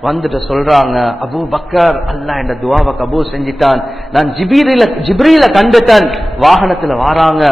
வந்துட்டு சொல்றாங்க அபூ பக்கர் அல்லா என்ற துவாவை கபூல் செஞ்சிட்டான். நான் ஜிபீரில ஜிப்ரீல கண்டுட்டேன். வாகனத்துல வாராங்க.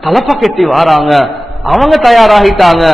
தலப்ப கட்டி வாராங்க. அவங்க தயாராகிட்டாங்க.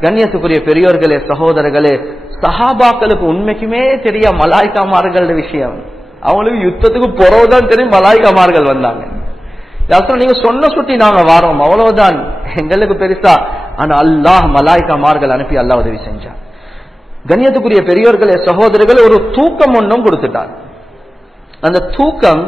கண்ணியத்துக்குரிய பெரியோர்களே சகோதரர்களே சஹாபாக்களுக்கு உண்மைக்குமே தெரிய மலாய்க்காமார்கள் விஷயம்? அவங்களுக்கு யுத்தத்துக்கு புறவுதான் தெரியும் மலாய்க்காமார்கள் வந்தாங்க. நீங்க சொன்ன சுட்டி நாங்க வாரோம் அவ்வளவுதான். எங்களுக்கு பெருசா. ஆனா அல்லாஹ் மலாய்க்காமார்கள் அனுப்பி அல்லாஹ் உதவி செஞ்சான். கண்ணியத்துக்குரிய பெரியோர்களே சகோதரர்கள் ஒரு தூக்கம் ஒன்றும் கொடுத்துட்டார். அந்த தூக்கம்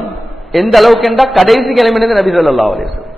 எந்த அளவுக்கு என்றா கடைசி கிளம்பினது நபி சொல்லா அலிஸ்லாம்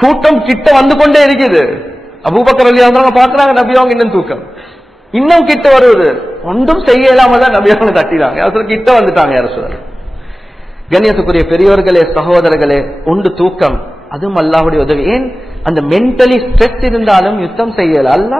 கூட்டம் கிட்ட வந்து கொண்டே இருக்குது. அபூபக்கர் அலி அவங்க பாக்குறாங்க நபி அவங்க இன்னும் தூக்கம். இன்னும் கிட்ட வருவது ஒன்றும் செய்ய இல்லாம தான் நபியாக தட்டினாங்க கிட்ட வந்துட்டாங்க யார சொல்ல கண்ணியத்துக்குரிய பெரியோர்களே சகோதரர்களே உண்டு தூக்கம். அதுவும் அல்லாவுடைய உதவி. ஏன்? அந்த மென்டலி ஸ்ட்ரெஸ் இருந்தாலும் யுத்தம் செய்யல. அல்ல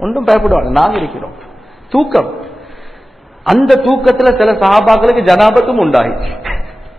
ஒன்றும் பயப்படுவாங்க. நாங்க இருக்கிறோம். தூக்கம். அந்த தூக்கத்துல சில சகாபாக்களுக்கு ஜனாபத்தும் உண்டாயிடுச்சு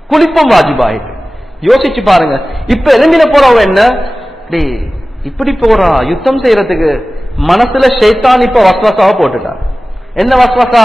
குளிப்பும் வாஜிபாயிட்டு யோசிச்சு பாருங்க. இப்ப எலும்பின போறவன் என்ன? இப்படி போறா. யுத்தம் செய்யறதுக்கு மனசுல ஷைத்தான் இப்ப வஸ்வசாவ போட்டுட்டார். என்ன வஸ்வசா?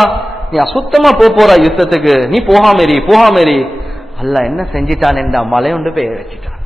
நீ அசுத்தமா போ போற யுத்தத்துக்கு. நீ போகாமேரி போகாமேரி அல்ல என்ன செஞ்சிட்டான் என்றா மலை உண்டு பெய்ய வச்சிட்டான்.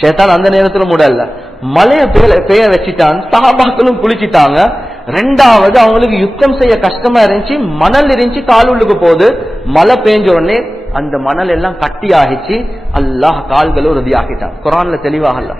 ஷேத்தான் அந்த நேரத்துல முடல்ல. மலைய பெய்ய வச்சிட்டான். சாபாக்களும் குளிச்சிட்டாங்க. ரெண்டாவது அவங்களுக்கு யுத்தம் செய்ய கஷ்டமா இருந்துச்சு. மணல் இருந்துச்சு காலுள்ளுக்கு போகுது. மழை பெஞ்ச உடனே அந்த மணல் எல்லாம் கட்டி ஆகிச்சு அல்லாஹ் கால்களும் உறுதி ஆகிட்டான் குரான்ல தெளிவாகல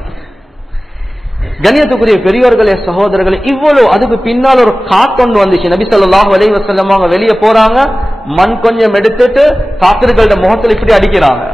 கண்ணியத்துக்குரிய பெரியோர்களே சகோதரர்களே இவ்வளவு அதுக்கு பின்னால் ஒரு காத்தொண்டு வந்துச்சு நபி சொல்லாஹ் வலை வசல்லம் அவங்க வெளியே போறாங்க மண் கொஞ்சம் எடுத்துட்டு காத்திருக்கள்ட முகத்தில் இப்படி அடிக்கிறாங்க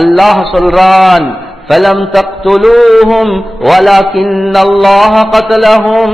அல்லாஹ் சொல்றான் فلم تقتلوهم ولكن الله قتلهم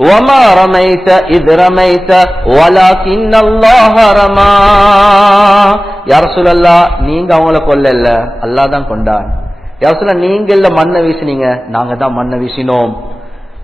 وما رميت إذ رميت ولكن الله رمى يا رسول الله நீங்க அவங்கள கொல்லல அல்லாஹ் தான் கொண்டான் யாசுல நீங்க இல்ல மண்ணை வீசினீங்க. நாங்க தான் மண்ணை வீசினோம்.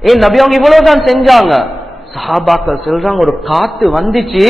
ஏன் நபி அவங்க இவ்வளவுதான் செஞ்சாங்க. சஹாபாக்கள் சொல்றாங்க ஒரு காத்து வந்துச்சு.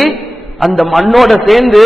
அந்த மண்ணோட சேர்ந்து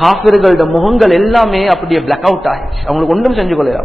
காபிர்களோட முகங்கள் எல்லாமே அப்படியே பிளாக் அவுட் ஆயிடுச்சு. அவங்களுக்கு ஒன்றும் செஞ்சு கொள்ள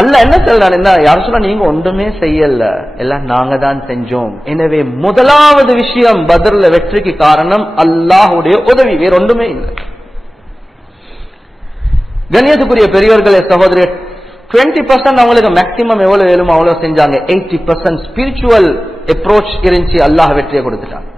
அல்ல என்ன சொல்றாரு என்ன? யார் சொன்னா நீங்க ஒன்றுமே செய்யல. எல்லாம் நாங்க தான் செஞ்சோம். எனவே முதலாவது விஷயம் பதர்ல வெற்றிக்கு காரணம் அல்லாஹுடைய உதவி. வேற ஒன்றுமே இல்லை. கண்ணியத்துக்குரிய பெரியவர்களே சகோதரிய டுவெண்ட்டி பர்சன்ட் அவங்களுக்கு மேக்சிமம் எவ்வளவு வேணுமோ அவ்வளவு செஞ்சாங்க. எயிட்டி பர்சன்ட் ஸ்பிரிச்சுவல் அப்ரோச் இருந்துச்சு. அல்லாஹ் வெற்றியை கொடுத்துட்டாங்க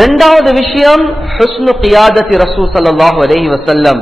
ரெண்டாவது விஷயம் ஹுஸ்னு கியாதத்தி ரசூ ஸல்லல்லாஹு அலைஹி வஸல்லம்.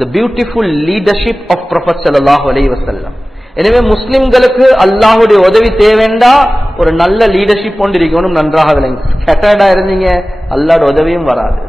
The beautiful leadership of prophet ஸல்லல்லாஹு அலைஹி வஸல்லம். எனவே முஸ்லிம்களுக்கு அல்லாஹுடைய உதவி தேவைண்டா ஒரு நல்ல லீடர்ஷிப் கொண்டு இருக்கணும் நன்றாக விளங்கி. ஸ்கேட்டர்டா இருந்தீங்க அல்லாட உதவியும் வராது.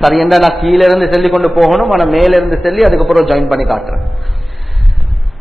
சரி என்ன நான் கீழ இருந்து செல்லி கொண்டு போகணும் ஆனா மேல இருந்து செல்லி அதுக்கப்புறம் ஜாயின் பண்ணி காட்டுறேன்.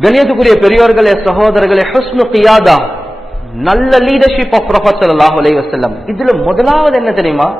கணியத்துக்குரிய பெரியோர்களே சகோதரர்களே ஹஸ்னு கியாதா நல்ல லீடர்ஷிப் ஆஃப் ப்ரொஃபட் சல்லாஹ் அலைவசல்லம் இதுல முதலாவது என்ன தெரியுமா?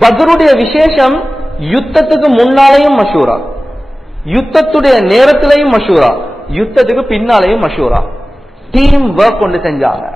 பத்ருடைய விசேஷம் யுத்தத்துக்கு முன்னாலையும் மஷூரா. யுத்தத்துடைய நேரத்திலையும் மஷூரா. யுத்தத்துக்கு பின்னாலேயும் மஷூரா. டீம் ஒர்க் கொண்டு செஞ்சாங்க.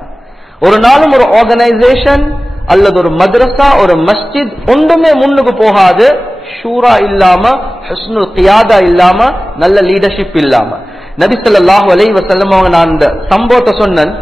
ஒரு நாளும் ஒரு ஆர்கனைசேஷன் அல்லது ஒரு மதரசா ஒரு மஸ்ஜித் ஒன்றுமே முன்னுக்கு போகாது. ஷூரா இல்லாம ஹஸ்னுல் கியாதா இல்லாம நல்ல லீடர்ஷிப் இல்லாம. நபிசல்லாஹு அலை வசல்லம் அவங்க நான் இந்த சம்பவத்தை சொன்னேன்.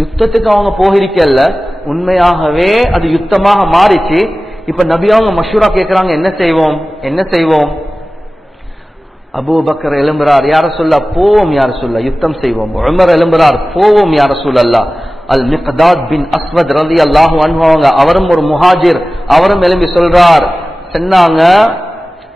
யுத்தத்துக்கு அவங்க போகிருக்கல உண்மையாகவே அது யுத்தமாக மாறிச்சு. இப்ப நபி அவங்க மஷூரா கேட்கிறாங்க என்ன செய்வோம்? என்ன செய்வோம்? அபூபக்கர் எலும்புறார் யார சொல்ல போவோம் யார சொல்ல யுத்தம் செய்வோம். உமர் எலும்புறார் போவோம் யார சொல்லல்லா அல் மிக்தாத் பின் அஸ்வத் ரதி அல்லாஹு அனுபவங்க அவரும் ஒரு முஹாஜிர். அவரும் எலும்பி சொல்றார் சொன்னாங்க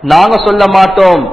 நாங்க சொல்ல மாட்டோம்.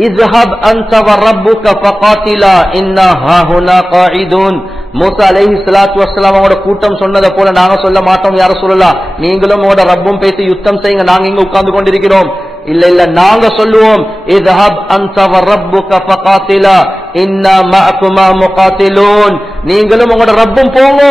اذهب انت وربك فقاتلا انا ها هنا قاعدون மூசா அலைஹி ஸலாத்து வஸ்ஸலாம் அவங்களோட கூட்டம் சொன்னதை போல நாங்க சொல்ல மாட்டோம் யார சொல்லலாம் நீங்களும் உங்களோட ரப்பும் பேசி யுத்தம் செய்யுங்க நாங்க இங்க உட்கார்ந்து கொண்டிருக்கிறோம் இல்ல இல்ல நாங்க சொல்லுவோம் اذهب انت وربك فقاتلا انا معكما مقاتلون நீங்களும் உங்களோட ரப்பும் போங்க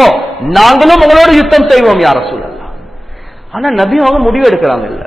நாங்களும் உங்களோட யுத்தம் செய்வோம் யார சொல்லலாம் ஆனா நபி அவங்க முடிவு எடுக்கிறாங்க இல்ல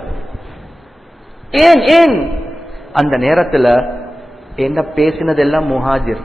ஏன் ஏன் அந்த நேரத்துல என்ன பேசினது எல்லாம் முஹாஜிர்.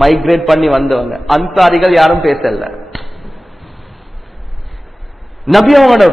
மைக்ரேட் பண்ணி வந்தவங்க. அன்சாரிகள் யாரும் பேசல. நபி அவங்களோட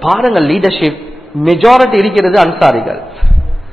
பாருங்க லீடர்ஷிப் மெஜாரிட்டி இருக்கிறது அன்சாரிகள்.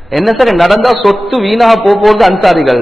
என்ன சார் நடந்தா சொத்து வீணாக போக அன்சாரிகள்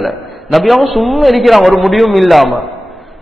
நபியாவும் சும்மா இருக்கிறான் ஒரு முடிவும் இல்லாம.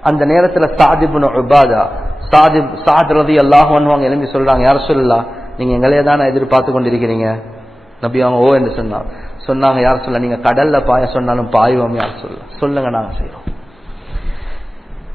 அந்த நேரத்துல சாதிபுன் உபாதா சாதிப் சாத் ரதி அல்லாஹ் எழும்பி சொல்றாங்க யார் சொல்லலாம் நீங்க எங்களையே தானே எதிர்பார்த்து கொண்டிருக்கிறீங்க? நபி அவங்க ஓ என்று சொன்னாங்க சொன்னாங்க யார் சொல்ல? நீங்க கடல்ல பாய சொன்னாலும் பாய்வோம் யார் சொல்ல? சொல்லுங்க நாங்க செய்யறோம்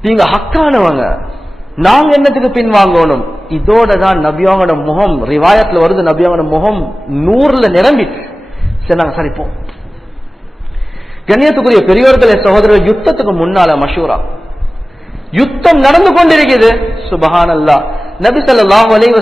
நீங்க ஹக்கானவங்க. நாங்க என்னத்துக்கு பின் வாங்கணும்? இதோட தான் நபியாவோட முகம் ரிவாயத்துல வருது நபியாவோட முகம் நூறுல நிரம்பிட்டு. சரி நாங்க சரிப்போம் கண்ணியத்துக்குரிய பெரியோர்கள் சகோதரர் யுத்தத்துக்கு முன்னால மஷூரா. யுத்தம் நடந்து கொண்டிருக்கிறது சுபஹான் அல்லா நபி ஸல்லல்லாஹு அலைஹி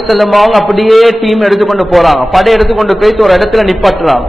அவங்க அப்படியே டீம் எடுத்துக்கொண்டு போறாங்க. படை எடுத்துக்கொண்டு போயிட்டு ஒரு இடத்துல நிப்பாட்டுறாங்க.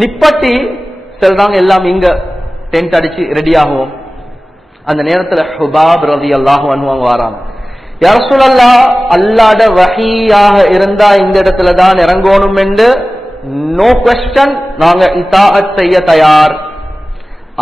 நிப்பட்டி செல்றாங்க எல்லாம் இங்க டென்ட் அடிச்சு ரெடி ஆகும் அந்த நேரத்துல ஹுபாப் ரவி அல்லாஹும் அனுவாங்க வராங்க. யார சொல்லல்லா அல்லாட வகையாக இருந்தா இந்த இடத்துல தான் இறங்கணும் என்று? நோ கொஸ்டன் நாங்க இதாஅத் செய்ய தயார்.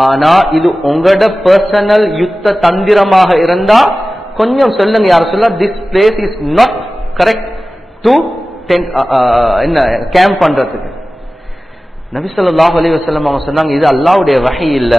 ஆனா இது உங்களோட பர்சனல் யுத்த தந்திரமாக இருந்தா கொஞ்சம் சொல்லுங்க யார சொல்ல this place is not correct to என்ன கேம்ப் பண்றதுக்கு. நபிசல்லாஹ் அலி வசலம் அவங்க சொன்னாங்க இது அல்லாவுடைய வகை இல்ல.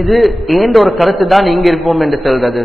இது ஏந்த ஒரு கருத்து தான் இங்க இருப்போம் என்று சொல்றது?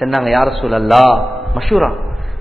சொன்னாங்க யார சொல்லல்லா மஷூரா.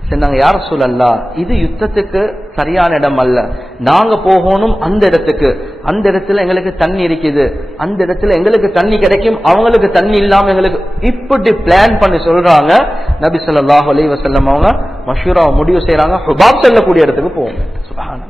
சொன்னாங்க யார சூழல்லா இது யுத்தத்துக்கு சரியான இடம் அல்ல. நாங்க போகணும் அந்த இடத்துக்கு. அந்த இடத்துல எங்களுக்கு தண்ணி இருக்குது. அந்த இடத்துல எங்களுக்கு தண்ணி கிடைக்கும். அவங்களுக்கு தண்ணி இல்லாம எங்களுக்கு இப்படி பிளான் பண்ணி சொல்றாங்க. நபி சொல்லாஹ் அலி வசல்லம் அவங்க மஷூராவை முடிவு செய்யறாங்க ஹுபாப் செல்லக்கூடிய இடத்துக்கு போவோம்.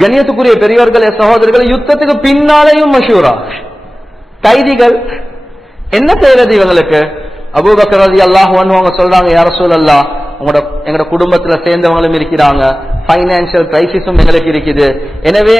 கண்ணியத்துக்குரிய பெரியவர்களே சகோதரர்கள் யுத்தத்துக்கு பின்னாலேயும் மஷூரா. கைதிகள் என்ன செய்யறது இவங்களுக்கு? அபூபக்கர் ரதி அல்லாஹ் அவங்க சொல்றாங்க யார சூழல்லா உங்களோட எங்களோட குடும்பத்துல சேர்ந்தவங்களும் இருக்கிறாங்க. பைனான்சியல் கிரைசிஸும் எங்களுக்கு இருக்குது. எனவே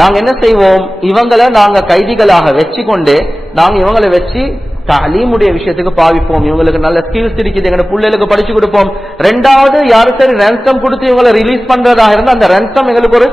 நாங்க என்ன செய்வோம்? இவங்களை நாங்க கைதிகளாக வச்சு கொண்டு நாங்க இவங்களை வச்சு தாலீமுடைய விஷயத்துக்கு பாவிப்போம். இவங்களுக்கு நல்ல ஸ்கில்ஸ் இருக்குது. எங்க பிள்ளைகளுக்கு படிச்சு கொடுப்போம். ரெண்டாவது யாரும் சரி ரென்சம் கொடுத்து இவங்களை ரிலீஸ் பண்றதாக இருந்தால் அந்த ரென்சம் எங்களுக்கு ஒரு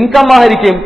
இன்கமாக இருக்கும்.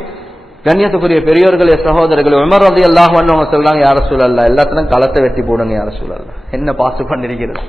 கண்ணியத்துக்குரிய பெரியோர்களே சகோதரர்கள் உமர் ரதி அல்லாஹ் அவங்க சொல்றாங்க யார சூழல்ல எல்லாத்திலும் களத்தை வெட்டி போடுங்க யார சூழல்ல என்ன பாசு பண்ணிருக்கிறது?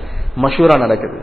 மஷூரா நடக்குது.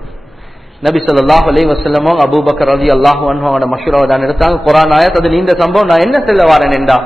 நபி சொல்லாஹ் அலி வசல்லமோ அபூபக்கர் ரதி அல்லாஹு அவனோட மஷூராவை தான் எடுத்தாங்க. குரான் ஆயத் அது நீண்ட சம்பவம். நான் என்ன செல்ல வரேன் என்றா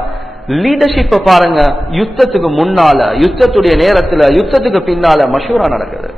லீடர்ஷிப்பை பாருங்க யுத்தத்துக்கு முன்னால யுத்தத்துடைய நேரத்துல யுத்தத்துக்கு பின்னால மஷூரா நடக்குது.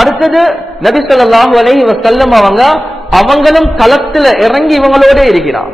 அடுத்தது நபி சொல்லாஹு அலி வசல்லம் அவங்க அவங்களும் களத்துல இறங்கி இவங்களோட இருக்கிறான்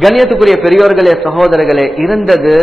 கண்ணியத்துக்குரிய பெரியோர்களே சகோதரர்களே இருந்தது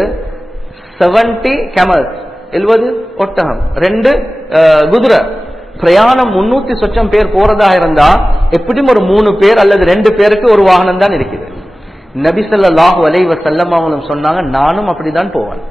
செவன்டி கேமல்ஸ் எழுபது ஒட்டகம். ரெண்டு குதிரை. பிரயாணம் முன்னூத்தி சொச்சம் பேர் போறதா இருந்தா எப்படியும் ஒரு மூணு பேர் அல்லது ரெண்டு பேருக்கு ஒரு வாகனம் தான் இருக்குது. நபி ஸல்லல்லாஹு அலைஹி அவங்களும் சொன்னாங்க நானும் அப்படிதான் போவேன்.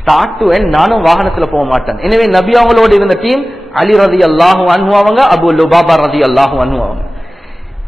ஸ்டார்ட் டு என் நானும் வாகனத்துல போக மாட்டேன். எனவே நபி அவங்களோட இருந்த டீம் அலி ரதி அல்லாஹு அனுபவங்க அபு லுபாபா ரதி அல்லாஹு அனுபவங்க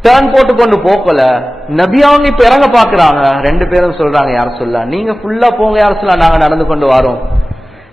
டேர்ன் போட்டு கொண்டு போகல. நபி அவங்க இப்ப இறங்க பாக்குறாங்க ரெண்டு பேரும் சொல்றாங்க யார் சொல்லலாம் நீங்க ஃபுல்லா போங்க யார் சொல்ல? நாங்க நடந்து கொண்டு வரோம்.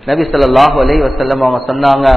நபி சொல்லாஹு அலைஹி வசல்லம் அவங்க சொன்னாங்க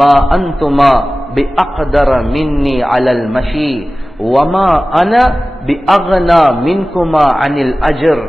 மா அந்துமா பி அக்தர மின்னி அலல் மஷி வமா அன பி அக்னா மின்குமா அனில் அஜர்.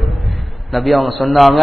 நபி அவங்க சொன்னாங்க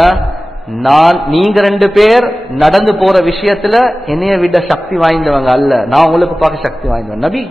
நான் நீங்க ரெண்டு பேர் நடந்து போற விஷயத்துல என்னைய விட சக்தி வாய்ந்தவங்க அல்ல. நான் உங்களுக்கு பார்க்க சக்தி வாய்ந்தவன். நபி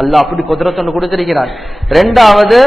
அல்லா அப்படி குதிரத்தொன்னு கொடுத்திருக்கிறான் ரெண்டாவது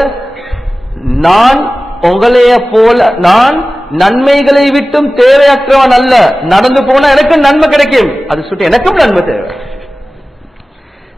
நான் உங்களைய போல நான் நன்மைகளை விட்டும் தேவையற்றவன் அல்ல. நடந்து போனா எனக்கும் நன்மை கிடைக்கும். அது சுட்டு எனக்கும் நன்மை தேவை.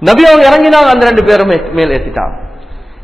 நபி அவங்க இறங்கினாங்க அந்த ரெண்டு பேரும் மேல் ஏத்திட்டாங்க.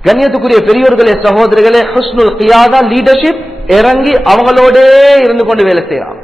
கண்ணியத்துக்குரிய பெரியோர்களே சகோதரிகளே ஹுஸ்னுல் கியாதா லீடர்ஷிப் இறங்கி அவங்களோட இருந்து கொண்டு வேலை செய்யறாங்க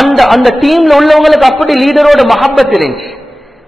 அந்த அந்த டீம்ல உள்ளவங்களுக்கு அப்படி லீடரோட மஹப்பத் இருந்துச்சு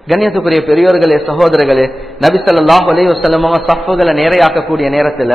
கண்ணியத்துக்குரிய பெரியோர்களே சகோதரர்களே நபி ஸல்லல்லாஹு அலைஹி வஸல்லம் நேரையாக்கக்கூடிய நேரத்துல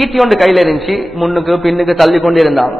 ஈட்டி ஒன்று கையில இருந்துச்சு முன்னுக்கு பின்னுக்கு தள்ளி கொண்டு இருந்தாங்க.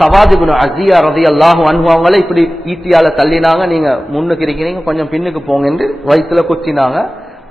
சவாதிபுன் அசியா ரதி அல்லாஹு அனுபவங்களை இப்படி ஈட்டியால தள்ளினாங்க நீங்க முன்னுக்கு இருக்கிறீங்க கொஞ்சம் பின்னுக்கு போங்கன்னு வயிற்றுல குத்தினாங்க.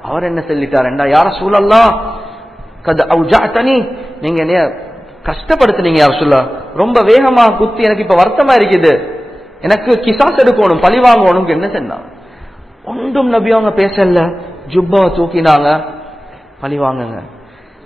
அவர் என்ன சொல்லிட்டாருண்டா யார சூழல்லாம் கது அவுஜாத்தனி நீங்க என்ன கஷ்டப்படுத்துனீங்க யார் சொல்ல ரொம்ப வேகமா குத்தி எனக்கு இப்ப வருத்தமா இருக்குது. எனக்கு கிசாஸ் எடுக்கணும் பழி வாங்கணும் என்ன சொன்னாங்க ஒன்றும் நபி அவங்க பேசல. ஜுப்பாவை தூக்கினாங்க. பழி வாங்குங்க.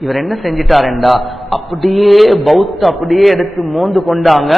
இவர் என்ன செஞ்சிட்டாருண்டா? அப்படியே பௌத்த அப்படியே எடுத்து மோந்து கொண்டாங்க.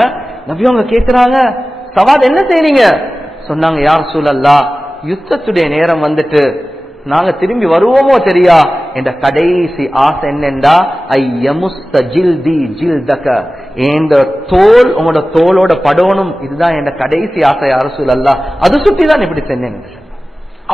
நபி அவங்க கேட்கிறாங்க சவாத் என்ன செய்யறீங்க சொன்னாங்க யார் சூழல்லா யுத்தத்துடைய நேரம் வந்துட்டு. நாங்க திரும்பி வருவோமோ தெரியா? என்ற கடைசி ஆசை என்னண்டா ஐயமுஸ்த ஜில்தி தக்க இந்த தோல் உங்களோட தோலோட படோனும் இதுதான் என் கடைசி ஆசை அரசு சூழல்லா அது சுத்தி தான் இப்படி சென்னேன்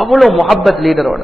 அவ்வளவு முஹப்பத் லீடரோட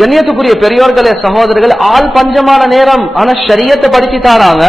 கண்ணியத்துக்குரிய பெரியோர்களே சகோதரர்கள் ஆள் பஞ்சமான நேரம். ஆனா ஷரியத்தை படிச்சு தாராங்க.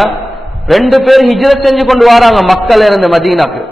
ரெண்டு பேர் ஹிஜ்ரத் செஞ்சு கொண்டு வராங்க மக்கள் இருந்து மதீனாக்கு.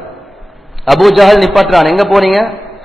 அபூ ஜஹல் நிப்பாட்டுறான் எங்க போறீங்க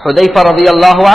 ஹுதைஃபா ரலியல்லாஹு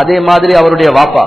அதே மாதிரி அவருடைய வாப்பா.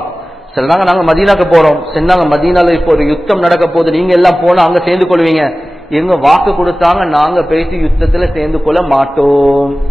சொல்றாங்க நாங்க மதீனாக்கு போறோம். சொன்னாங்க மதீனால இப்போ ஒரு யுத்தம் நடக்க போகுது. நீங்க எல்லாம் போனா அங்க சேர்ந்து கொள்வீங்க. இவங்க வாக்கு கொடுத்தாங்க நாங்க பேசி யுத்தத்துல சேர்ந்து கொள்ள மாட்டோம்.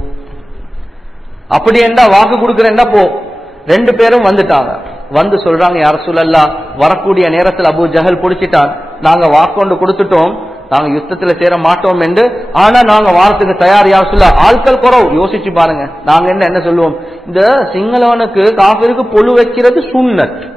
அப்படி என்றா வாக்கு கொடுக்கறேன்டா போ? ரெண்டு பேரும் வந்துட்டாங்க. வந்து சொல்றாங்க யார சொல்லலாம் வரக்கூடிய நேரத்தில் அபு ஜஹல் பிடிச்சிட்டான். நாங்க வாக்கொண்டு கொடுத்துட்டோம். நாங்க யுத்தத்துல சேர மாட்டோம் என்று. ஆனா நாங்க வாரத்துக்கு தயார் யார் சொல்ல ஆட்கள் குறவு. யோசிச்சு பாருங்க. நாங்க என்ன என்ன சொல்லுவோம்? இந்த சிங்களவனுக்கு காபிருக்கு பொழு வைக்கிறது சுண்ணத்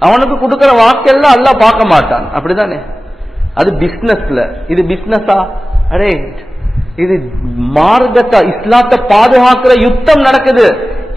அவனுக்கு கொடுக்கிற வாக்கெல்லாம் அல்ல பார்க்க மாட்டான். அப்படிதானே? அது பிசினஸ்ல இது பிசினஸா அரே இது மார்க்கத்தை இஸ்லாத்தை பாதுகாக்கிற யுத்தம் நடக்குது.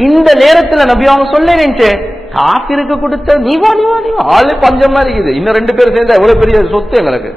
இந்த நேரத்துல நபி அவங்க சொல்ல நினைச்சேன் காப்பிருக்கு கொடுத்த நீ வா நீ வா நீ ஆளு பஞ்சமா இருக்குது. இன்னும் ரெண்டு பேர் சேர்ந்தா எவ்வளவு பெரிய சொத்து எங்களுக்கு?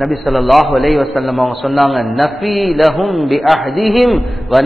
நபி சொல்லாஹு அலை வசல்லம் அவங்க சொன்னாங்க நஃபி லஹும் பி அஹ்திஹிம் வ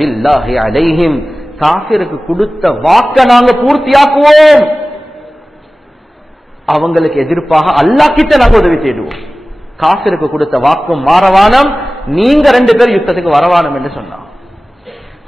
பில்லாஹி அலைஹிம். காஃபிருக்கு கொடுத்த வாக்க நாங்க பூர்த்தியாக்குவோம். அவங்களுக்கு எதிர்ப்பாக அல்லாஹ் கிட்ட நாங்க உதவி தேடுவோம். காசிற்கு கொடுத்த வாக்கும் மாறவானம் நீங்க ரெண்டு பேர் யுத்தத்துக்கு வரவானம் என்று சொன்னான்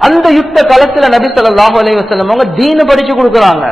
அந்த யுத்த களத்துல நபி சொல்லாஹு அலைஹி வஸல்லம் அவங்க தீனு படிச்சு கொடுக்குறாங்க.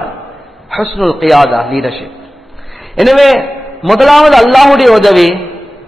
ஹஸ்னுல் கியாதா லீடர்ஷிப் எனவே முதலாவது அல்லாஹுடைய உதவி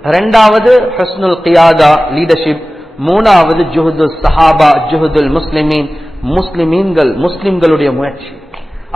இரண்டாவது ஹஸ்னுல் கியாதா லீடர்ஷிப் மூணாவது ஜுஹது சஹாபா ஜுஹதுல் முஸ்லிமீன் முஸ்லிமீன்கள் முஸ்லிம்களுடைய முயற்சி.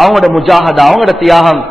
அவங்களோட முஜாஹதா அவங்களோட தியாகம்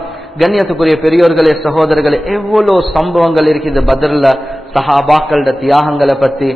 கண்ணியத்துக்குரிய பெரியோர்களே சகோதரர்களே எவ்வளவு சம்பவங்கள் இருக்குது பத்ரில் சஹாபாக்களோட தியாகங்களை பத்தி.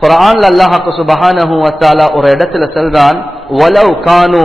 குரான் அல்லாஹாக்கு சுபஹானஹு வத்தாலா ஒரு இடத்துல சொல்றான் வலவ் கானு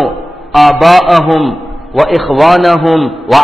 ஆபாஅஹும் அஹும் இஹ்வானஹும் வ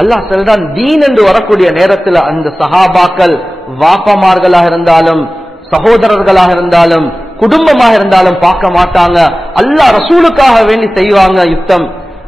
அல்லாஹ் சொல்றான் தீன் என்று வரக்கூடிய நேரத்துல அந்த சஹாபாக்கள் வாப்பமார்களாக இருந்தாலும் சகோதரர்களாக இருந்தாலும் குடும்பமாக இருந்தாலும் பார்க்க மாட்டாங்க. அல்லாஹ் ரசூலுக்காக வேண்டி செய்வாங்க யுத்தம்.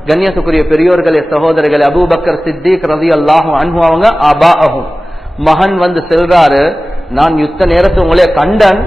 கண்ணியத்துக்குரிய பெரியோர்களே சகோதரர்களே அபூபக்கர் சித்திக் ரதி அல்லாஹும் அன்பு அவங்க அபா அஹும் மகன் வந்து செல்றாரு. நான் யுத்த நேரத்தை உங்களே கண்டன்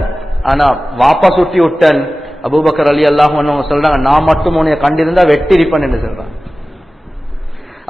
ஆனா வாப்பா சுட்டி விட்டன். அபூபக்கர் அலி அல்லாஹும் சொல்றாங்க நான் மட்டும் உன்னைய கண்டிருந்தா வெட்டிரிப்பன் என்று சொல்றாங்க.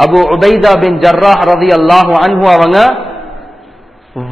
அபு உபைதா பின் ஜர்ராஹ் ரதி அல்லாஹு அன்பு அவங்க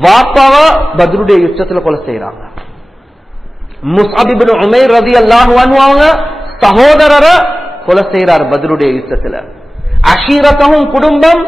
வாப்பாவ பத்ருடைய யுத்தத்துல கொலை செய்யறாங்க முஸ்அபிபின் உமை ரதி அல்லாஹு அன்பு அவங்க சகோதரரை கொலை செய்யறார் பதிலுடைய யுத்தத்துல. அஷீரத்தமும் குடும்பம்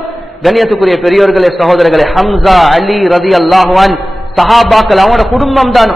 கண்ணியத்துக்குரிய பெரியோர்களே சகோதரர்களே ஹம்சா அலி ரதி அல்லாஹான் சஹாபாக்கள் அவனோட குடும்பம் தான்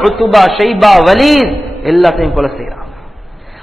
வலீத் எல்லாத்தையும் கொலை செய்யறாங்க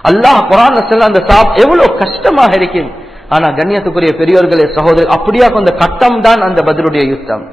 அல்லாஹ் குரான் அந்த சாப் எவ்வளவு கஷ்டமாக இருக்கும். ஆனா கண்ணியத்துக்குரிய பெரியோர்களே சகோதரர் அப்படியா அந்த கட்டம் தான் அந்த பதிலுடைய யுத்தம்.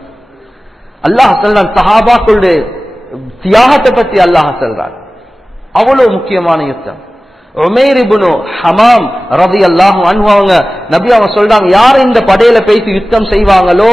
அல்லாஹ் சொல்றான் சஹாபாக்களுடைய தியாகத்தை பத்தி அல்லாஹ் சொல்றான். அவ்வளவு முக்கியமான யுத்தம். ஹமாம் ரவி அல்லாஹும் அவங்க நபி அவங்க சொல்றாங்க யார் இந்த படையில பேசி யுத்தம் செய்வாங்களோ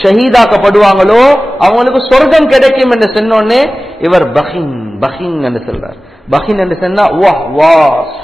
ஷஹீதாக்கப்படுவாங்களோ அவங்களுக்கு சொர்க்கம் கிடைக்கும் என்று சொன்னோடனே இவர் பஹின் பஹின் என்று சொல்றார். பஹின் என்று சொன்னா வாஹ் வா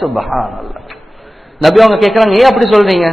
சுபஹானல்லாஹ். நபி அவங்க கேட்கிறாங்க ஏன் அப்படி சொல்றீங்க?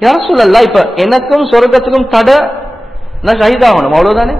யார் சொல்லல இப்ப எனக்கும் சொர்க்கத்துக்கும் தடை நான் ஷஹீதாகணும் அவ்வளவுதானே?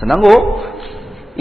சொன்னாங்க ஓ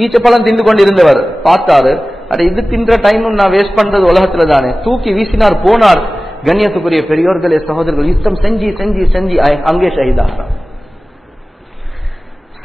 ஈச்சப்பழம் தின்று கொண்டு இருந்தவர் பார்த்தாரு. அட இது டைமும் டைம் நான் வேஸ்ட் பண்றது உலகத்துல தானே தூக்கி வீசினார் போனார். கண்ணியத்துக்குரிய பெரியோர்களே சகோதரர்கள் யுத்தம் செஞ்சு செஞ்சு செஞ்சு அங்கே ஷஹீதாகிறார்.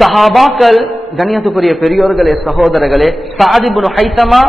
சஹாபாக்கள் கண்ணியத்துக்குரிய பெரியோர்களே சகோதரர்களே சாதிபுனு ஹைசமா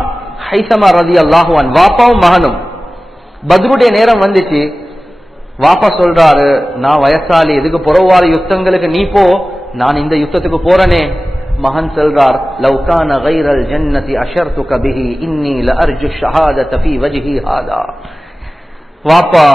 ஹைசமா ரதி அல்லாஹுவான் வாப்பாவும் மகனும். பத்ருடைய நேரம் வந்துச்சு. வாப்பா சொல்றாரு நான் வயசாலி எதுக்கு புறவாறு யுத்தங்களுக்கு நீ போ நான் இந்த யுத்தத்துக்கு போறனே. மகன் சொல்றார் லவ்கான கைரல் ஜன்னதி அஷர்து கபிஹி இன்னி அர்ஜு ஷஹாத தபி வஜிஹி ஹாதா. வாப்பா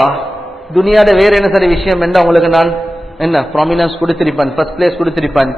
துனியாட வேற என்ன சரி விஷயம் என்ன உங்களுக்கு நான்? என்ன ப்ராமினன்ஸ் கொடுத்திருப்பேன் ஃபர்ஸ்ட் பிளேஸ் கொடுத்திருப்பேன்.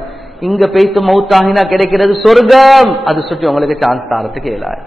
இங்க பேய்த்து மவுத்தாகினா கிடைக்கிறது சொர்க்கம். அது சுற்றி உங்களுக்கு சான்ஸ் தாரத்துக்கு இயலாது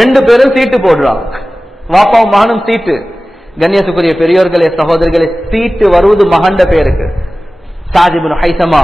ரெண்டு பேரும் சீட்டு போடுறாங்க. வாப்பாவும் மகனும் சீட்டு. கண்ணியத்துக்குரிய பெரியோர்களே சகோதரர்களே சீட்டு வருவது மகண்ட பேருக்கு. சாஜிபின் ஹைசமா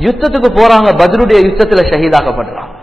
யுத்தத்துக்கு போறாங்க பத்ருடைய யுத்தத்துல ஷஹீதாக்கப்படுறாங்க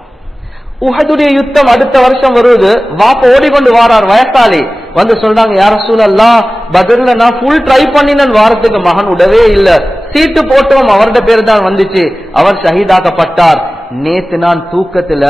உஹதுடைய யுத்தம் அடுத்த வருஷம் வருவது வாப்ப ஓடிக்கொண்டு வாரார் வயசாலி வந்து சொல்றாங்க யார சூழல்லாம் பத்ருல நான் ஃபுல் ட்ரை பண்ணினேன் வாரத்துக்கு மகன் உடவே இல்ல. சீட்டு போட்டோம் அவருடைய பேர் தான் வந்துச்சு. அவர் ஷஹீதாக்கப்பட்டார். நேத்து நான் தூக்கத்துல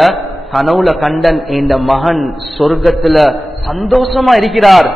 கனவுல கண்டன் இந்த மகன் சொர்க்கத்துல சந்தோஷமா இருக்கிறார்.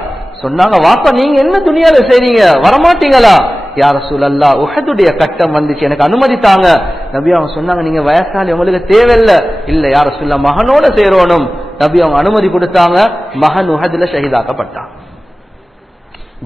சொன்னாங்க வாப்பா நீங்க என்ன துணியால செய்றீங்க? வரமாட்டீங்களா? யார சூழல்லா உஹதுடைய கட்டம் வந்துச்சு. எனக்கு அனுமதி தாங்க நபி அவங்க சொன்னாங்க நீங்க வயசாலி உங்களுக்கு தேவையில்ல. இல்ல யார சொல்ல மகனோட சேரணும். நபி அவங்க அனுமதி கொடுத்தாங்க. மகன் உஹதுல ஷஹிதாக்கப்பட்டான்.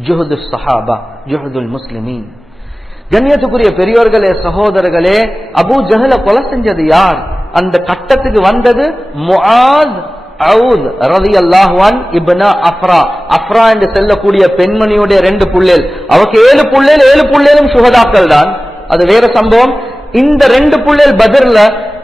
ஜுஹது சஹாபா ஜுஹதுல் முஸ்லிமீன். கண்ணியத்துக்குரிய பெரியோர்களே சகோதரர்களே அபூ ஜஹல கொலை செஞ்சது யார்? அந்த கட்டத்துக்கு வந்தது முஆத் அவுத் ரதி அல்லாஹ்வான் இப்னா அஃப்ரா. அஃப்ரா என்று செல்லக்கூடிய பெண்மணியுடைய ரெண்டு புள்ளேல். அவக்கு ஏழு புள்ளேல் ஏழு புள்ளேலும் சுகதாக்கள் தான். அது வேற சம்பவம். இந்த ரெண்டு புள்ளேல் பதிர்ல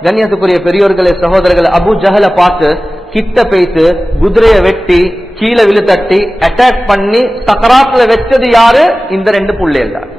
கண்ணியத்துக்குரிய பெரியோர்களே சகோதரர்கள் அபு ஜஹல பார்த்து கிட்ட பேய்த்து குதிரைய வெட்டி கீழே விழுத்தட்டி அட்டாக் பண்ணி சக்கராத்துல வச்சது யாரு? இந்த ரெண்டு புள்ளேல் தான்.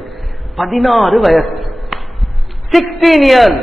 பதினாறு வயசு. சிக்ஸ்டீன் இயர்ஸ்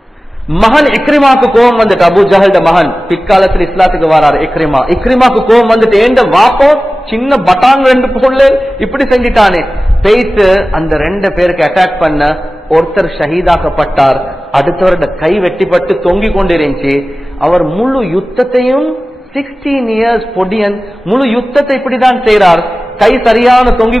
மகன் இக்ரிமாக்கு கோபம் வந்துட்டு அபு ஜஹல்ட மகன். பிற்காலத்தில் இஸ்லாத்துக்கு வராரு இக்ரிமா. இக்ரிமாக்கு கோபம் வந்துட்டு ஏண்ட வாப்போ சின்ன பட்டாங்க ரெண்டு பொருள் இப்படி செஞ்சிட்டானே. பேய்த்து அந்த ரெண்டு பேருக்கு அட்டாக் பண்ண ஒருத்தர் ஷஹீதாக்கப்பட்டார். அடுத்தவரோட கை வெட்டிப்பட்டு தொங்கிக் கொண்டிருந்துச்சு. அவர் முழு யுத்தத்தையும் சிக்ஸ்டீன் இயர்ஸ் பொடியன் முழு யுத்தத்தை இப்படிதான் செய்யறார் கை சரியான தொங்கி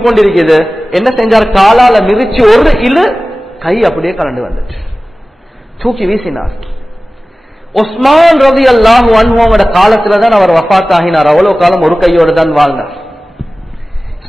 கொண்டிருக்கிறது என்ன செஞ்சார்? காலால மிதிச்சு ஒரு இழு கை அப்படியே கலண்டு வந்துச்சு. தூக்கி வீசினார். உஸ்மான் ரவி அல்லாஹு அவங்களோட காலத்துல தான் அவர் வஃபாத் அவ்வளவு காலம் ஒரு கையோடு தான் வாழ்ந்தார்.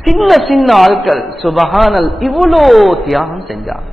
சின்ன சின்ன ஆட்கள் சுபஹானல் இவ்வளோ தியாகம் செஞ்சாங்க.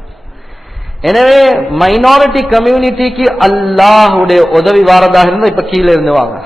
எனவே மைனாரிட்டி கம்யூனிட்டிக்கு அல்லாஹுடைய உதவி வாரதாக இருந்தால் இப்ப கீழே இருந்து வாங்க.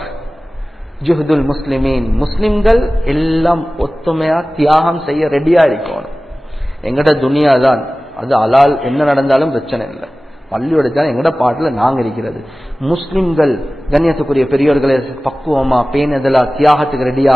ஜுஹதுல் முஸ்லிமீன் முஸ்லிம்கள் எல்லாம் ஒத்துமையா தியாகம் செய்ய ரெடியா இருக்கணும். எங்கிட்ட துனியா தான் அது அலால் என்ன நடந்தாலும் பிரச்சனை இல்லை. பள்ளியோட தான் எங்கட பாட்டுல நாங்க இருக்கிறது. முஸ்லிம்கள் கண்ணியத்துக்குரிய பெரியோர்களே பக்குவமா பேனதலா தியாகத்துக்கு ரெடியா?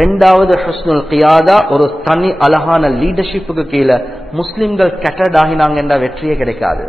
ரெண்டாவது ஹஸ்னுல் கியாதா ஒரு தனி அழகான லீடர்ஷிப்புக்கு கீழே முஸ்லிம்கள் கெட்டட் ஆகினாங்கன்னா வெற்றியே கிடைக்காது.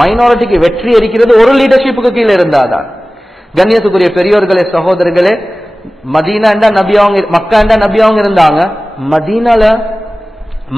மைனாரிட்டிக்கு வெற்றி இருக்கிறது ஒரு லீடர்ஷிப்புக்கு கீழே இருந்தாதான் கண்ணியத்துக்குரிய பெரியோர்களே சகோதரர்களே மதீனாண்டா நபி நபியாவங்க மக்காண்டா நபி நபியாவங்க இருந்தாங்க. மதீனால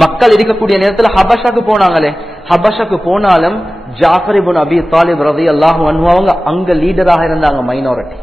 மக்கள் இருக்கக்கூடிய நேரத்தில் ஹபஷாக்கு போனாங்களே. ஹபஷாக்கு போனாலும் ஜாஃபர் இபுன் அபி தாலிப் ரதி அல்லாஹ் அவங்க அங்க லீடராக இருந்தாங்க மைனாரிட்டி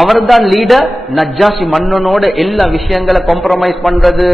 அவர்தான் லீடர் நஜ்ஜாசி மன்னனோட எல்லா விஷயங்களை காம்ப்ரமைஸ் பண்றது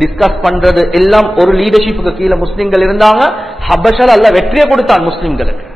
டிஸ்கஸ் பண்றது எல்லாம் ஒரு லீடர்ஷிப்புக்கு கீழே முஸ்லிம்கள் இருந்தாங்க. ஹபஷால் அல்ல வெற்றியை கொடுத்தான் முஸ்லிம்களுக்கு.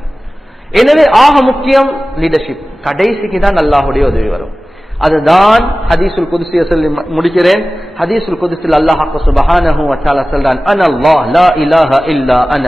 எனவே ஆக முக்கியம் லீடர்ஷிப் கடைசிக்கு தான் அல்லாஹுடைய உதவி வரும். அதுதான் ஹதீசுல் குதிசிய சொல்லி முடிக்கிறேன். ஹதீசுல் குதிசில் அல்லாஹ் சுபஹானஹு வச்சாலா சொல்றான் அன அல்லாஹ் லா இலாஹ இல்லா அன.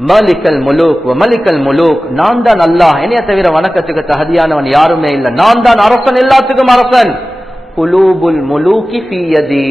மலிக்கல் முலூக் வ மலிக்கல் முலூக். நான் தான் அல்லாஹ். என்னைய தவிர வணக்கத்துக்கு தகுதியானவன் யாருமே இல்லை. நான் தான் அரசன் எல்லாத்துக்கும் அரசன். குலூபுல் முலூக்கி ஃபீ யதி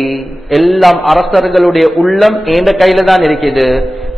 எல்லாம் அரசர்களுடைய உள்ளம் என்ற கையில தான் இருக்குது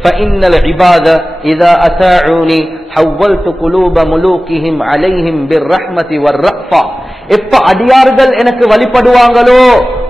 فإن العباد إذا أطاعوني حولت قلوب ملوكهم عليهم بالرحمة والرأفة எப்ப அடியார்கள் எனக்கு வழிபடுவாங்களோ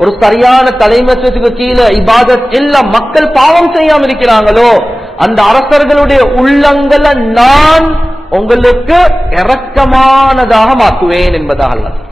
ஒரு சரியான தலைமைத்துவத்துக்கு கீழே இபாதத் எல்லாம் மக்கள் பாவம் செய்யாம இருக்கிறாங்களோ அந்த அரசர்களுடைய உள்ளங்களை நான் உங்களுக்கு இரக்கமானதாக மாற்றுவேன் என்பதாக அல்லாஹ் فَإِذَا عَصَوْنِي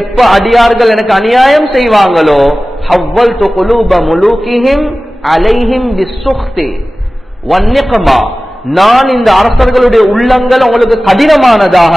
எப்ப அடியார்கள் எனக்கு அநியாயம் செய்வாங்களோ ஹவ்வல் அலைஹிம் நான் இந்த அரசர்களுடைய உள்ளங்கள் அவங்களுக்கு கடினமானதாக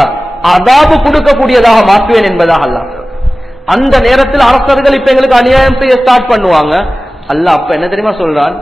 அதாபு கொடுக்கக்கூடியதாக மாற்றுவேன் என்பதாக அல்லாஹ் அந்த நேரத்தில் அரசர்கள் இப்ப எங்களுக்கு அநியாயம் செய்ய ஸ்டார்ட் பண்ணுவாங்க. அல்லாஹ் அப்ப என்ன தெரியுமா சொல்றான்?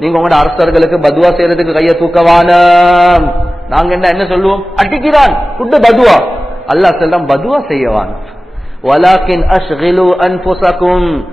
நீங்க உங்களோட அரசர்களுக்கு பதுவா செய்யறதுக்கு கைய தூக்கவான. நாங்க என்ன என்ன சொல்லுவோம்? அடிக்கிறான். குட்டு பதுவா. அல்லா செல்லம் பதுவா செய்யவான். வலாக்கின் அஷ்கிலு அன்புசக்கும்.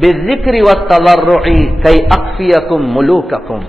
பிசிக்ரி வத்தலர்ருஇ கை அக்ஃபியக்கும் முலூக்கக்கும்.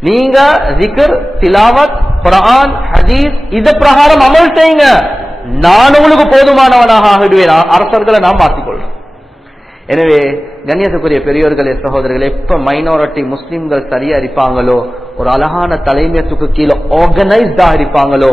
நீங்க ஜிகர் திலாவத் குரான் ஹதீஸ் இத பிரகாரம் அமல் செய்யுங்க. நான் உங்களுக்கு போதுமானவனாக ஆகிடுவேன். அரசர்களை நான் மாற்றிக்கொள்றேன் எனவே கண்ணியத்துக்குரிய பெரியோர்களே சகோதரர்கள் எப்ப மைனாரிட்டி முஸ்லிம்கள் சரியா இருப்பாங்களோ ஒரு அழகான தலைமையத்துக்கு கீழே ஆர்கனைஸ்டா இருப்பாங்களோ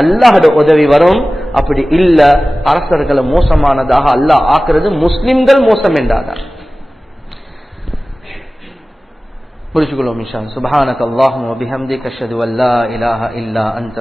அல்லாஹோட உதவி வரும். அப்படி இல்ல அரசர்களை மோசமானதாக அல்லாஹ் ஆக்குறது முஸ்லிம்கள் மோசம் என்றாதான் புரிச்சுக்கொள்ளும் இன்ஷா சுபஹானக அல்லாஹும் அபிஹம்தி கஷது அல்லா இலாஹ இல்லா அந்த